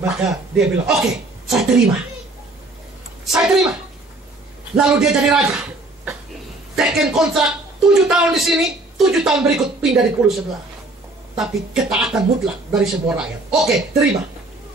Maka dia bilang, oke, saya terima. Saya terima. Lalu dia jadi raja. Teken kontrak tujuh tahun di sini, tujuh tahun berikut pindah di pulau sebelah. tapi ketaatan mutlak dari semua rakyat. Oke, terima.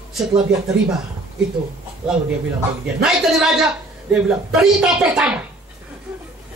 Setelah dia terima itu, lalu dia bilang bagi dia naik dari raja, dia bilang perintah pertama.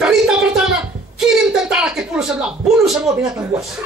Perintah pertama, kirim tentara ke pulau sebelah, bunuh semua binatang buas.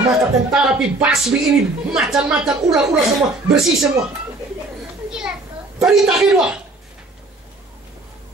Maka tentara pi basmi ini macan-macan, ular-ular semua bersih semua. Perintah kedua,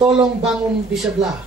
tolong bangun di sebelah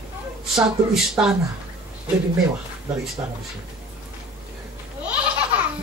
satu istana lebih mewah dari istana di sini.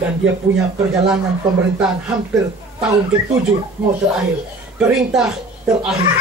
Dan dia punya perjalanan pemerintahan hampir tahun ke-7 mau terakhir. Perintah terakhir.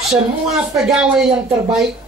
Semua pegawai yang terbaik,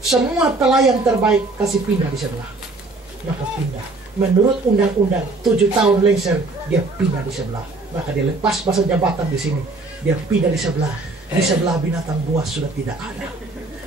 semua pelayan terbaik kasih pindah di sebelah. Maka pindah. Menurut undang-undang 7 tahun lengser dia pindah di sebelah. Maka dia lepas masa jabatan di sini. Dia pindah di sebelah. Di sebelah binatang buas sudah tidak ada.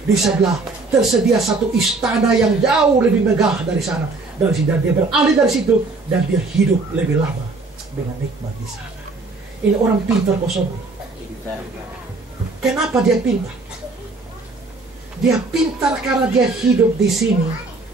Di sebelah tersedia satu istana yang jauh lebih megah dari sana. Dan dia beralih dari situ dan dia hidup lebih lama dengan nikmat di sana. Ini orang pintar kosong. Kenapa dia pintar? Dia pintar karena dia hidup di sini,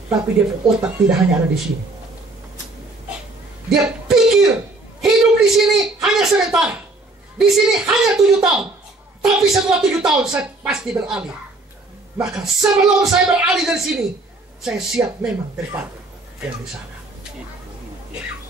tapi dia otak tidak hanya ada di sini. Dia pikir hidup di sini hanya sebentar. Di sini hanya tujuh tahun. Tapi setelah tujuh tahun saya pasti beralih. Maka sebelum saya beralih dari sini, saya siap memang daripada yang di sana.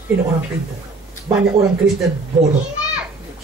Ini orang pintar. Banyak orang Kristen bodoh.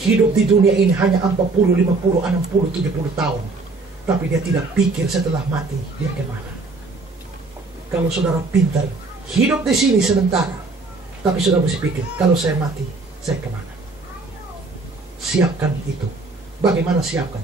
Hidup di dunia ini hanya 40, 50, 60, 70 tahun. Tapi dia tidak pikir setelah mati dia ke mana. Kalau saudara pintar, hidup di sini sementara. Tapi saudara mesti pikir, kalau saya mati, saya ke mana? Siapkan itu. Bagaimana siapkan?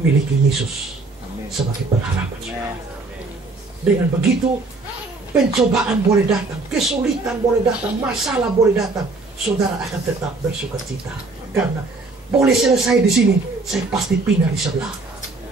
Miliki Yesus sebagai pengharapan. Dengan begitu, pencobaan boleh datang, kesulitan boleh datang, masalah boleh datang. Saudara akan tetap bersuka cita. Karena boleh selesai di sini, saya pasti pindah di sebelah.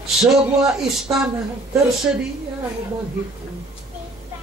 Sebuah istana tersedia bagiku.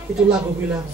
Itu lagu bilang,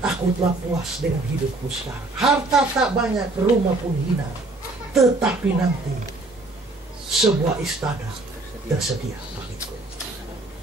Aku telah puas dengan hidupku sekarang. Harta tak banyak, rumah pun hina. Tetapi nanti sebuah istana tersedia bagiku.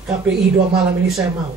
KPI dua malam ini saya mau.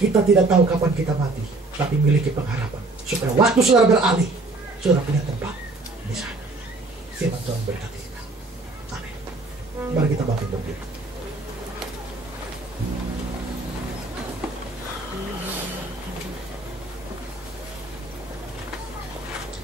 Kita tidak tahu kapan kita mati, tapi miliki pengharapan. Supaya waktu saudara beralih, saudara punya tempat di sana. Firman Tuhan berkati kita. Amin. Mari kita bangkit berdiri.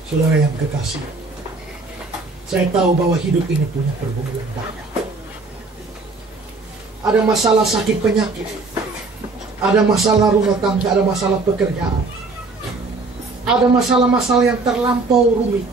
Saudara yang kekasih, saya tahu bahwa hidup ini punya pergumulan banyak. Ada masalah sakit penyakit, ada masalah rumah tangga, ada masalah pekerjaan, ada masalah-masalah yang terlampau rumit.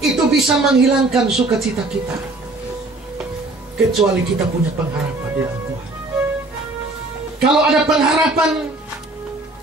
Itu bisa menghilangkan sukacita kita, kecuali kita punya pengharapan di dalam Tuhan. Kalau ada pengharapan,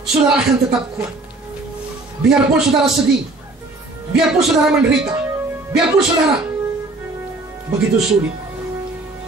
saudara akan tetap kuat. Biarpun saudara sedih, biarpun saudara menderita, biarpun saudara begitu sulit,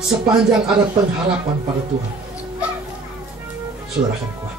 sepanjang ada pengharapan pada Tuhan, saudara akan kuat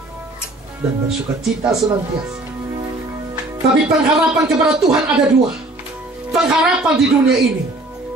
dan bersuka cita senantiasa. Tapi pengharapan kepada Tuhan ada dua. Pengharapan di dunia ini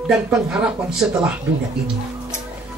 dan pengharapan setelah dunia ini.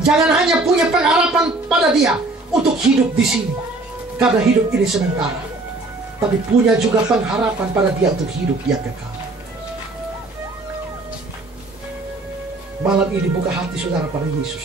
Jangan hanya punya pengharapan pada dia untuk hidup di sini. Karena hidup ini sementara. Tapi punya juga pengharapan pada dia untuk hidup yang kekal. Malam ini buka hati saudara pada Yesus.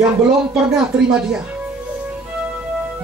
Yang belum pernah terima dia.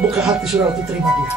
Buka hati saudara untuk terima dia.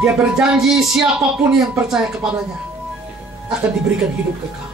Dia berjanji siapa pun yang percaya kepadanya akan diberikan hidup kekal.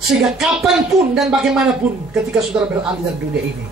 Sehingga kapan pun dan bagaimanapun ketika saudara beralih dari dunia ini,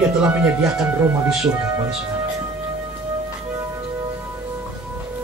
dia telah menyediakan Roma di surga saudara.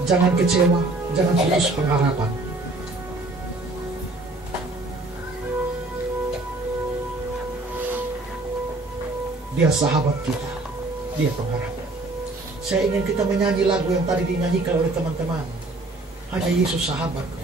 Jangan kecewa, jangan putus pengharapan. Dia sahabat kita, dia pengharapan. Saya ingin kita menyanyi lagu yang tadi dinyanyikan oleh teman-teman. Hanya Yesus sahabatku.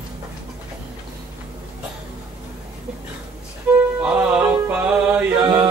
Apa yang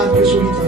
penderitaan, kesulitan. Apa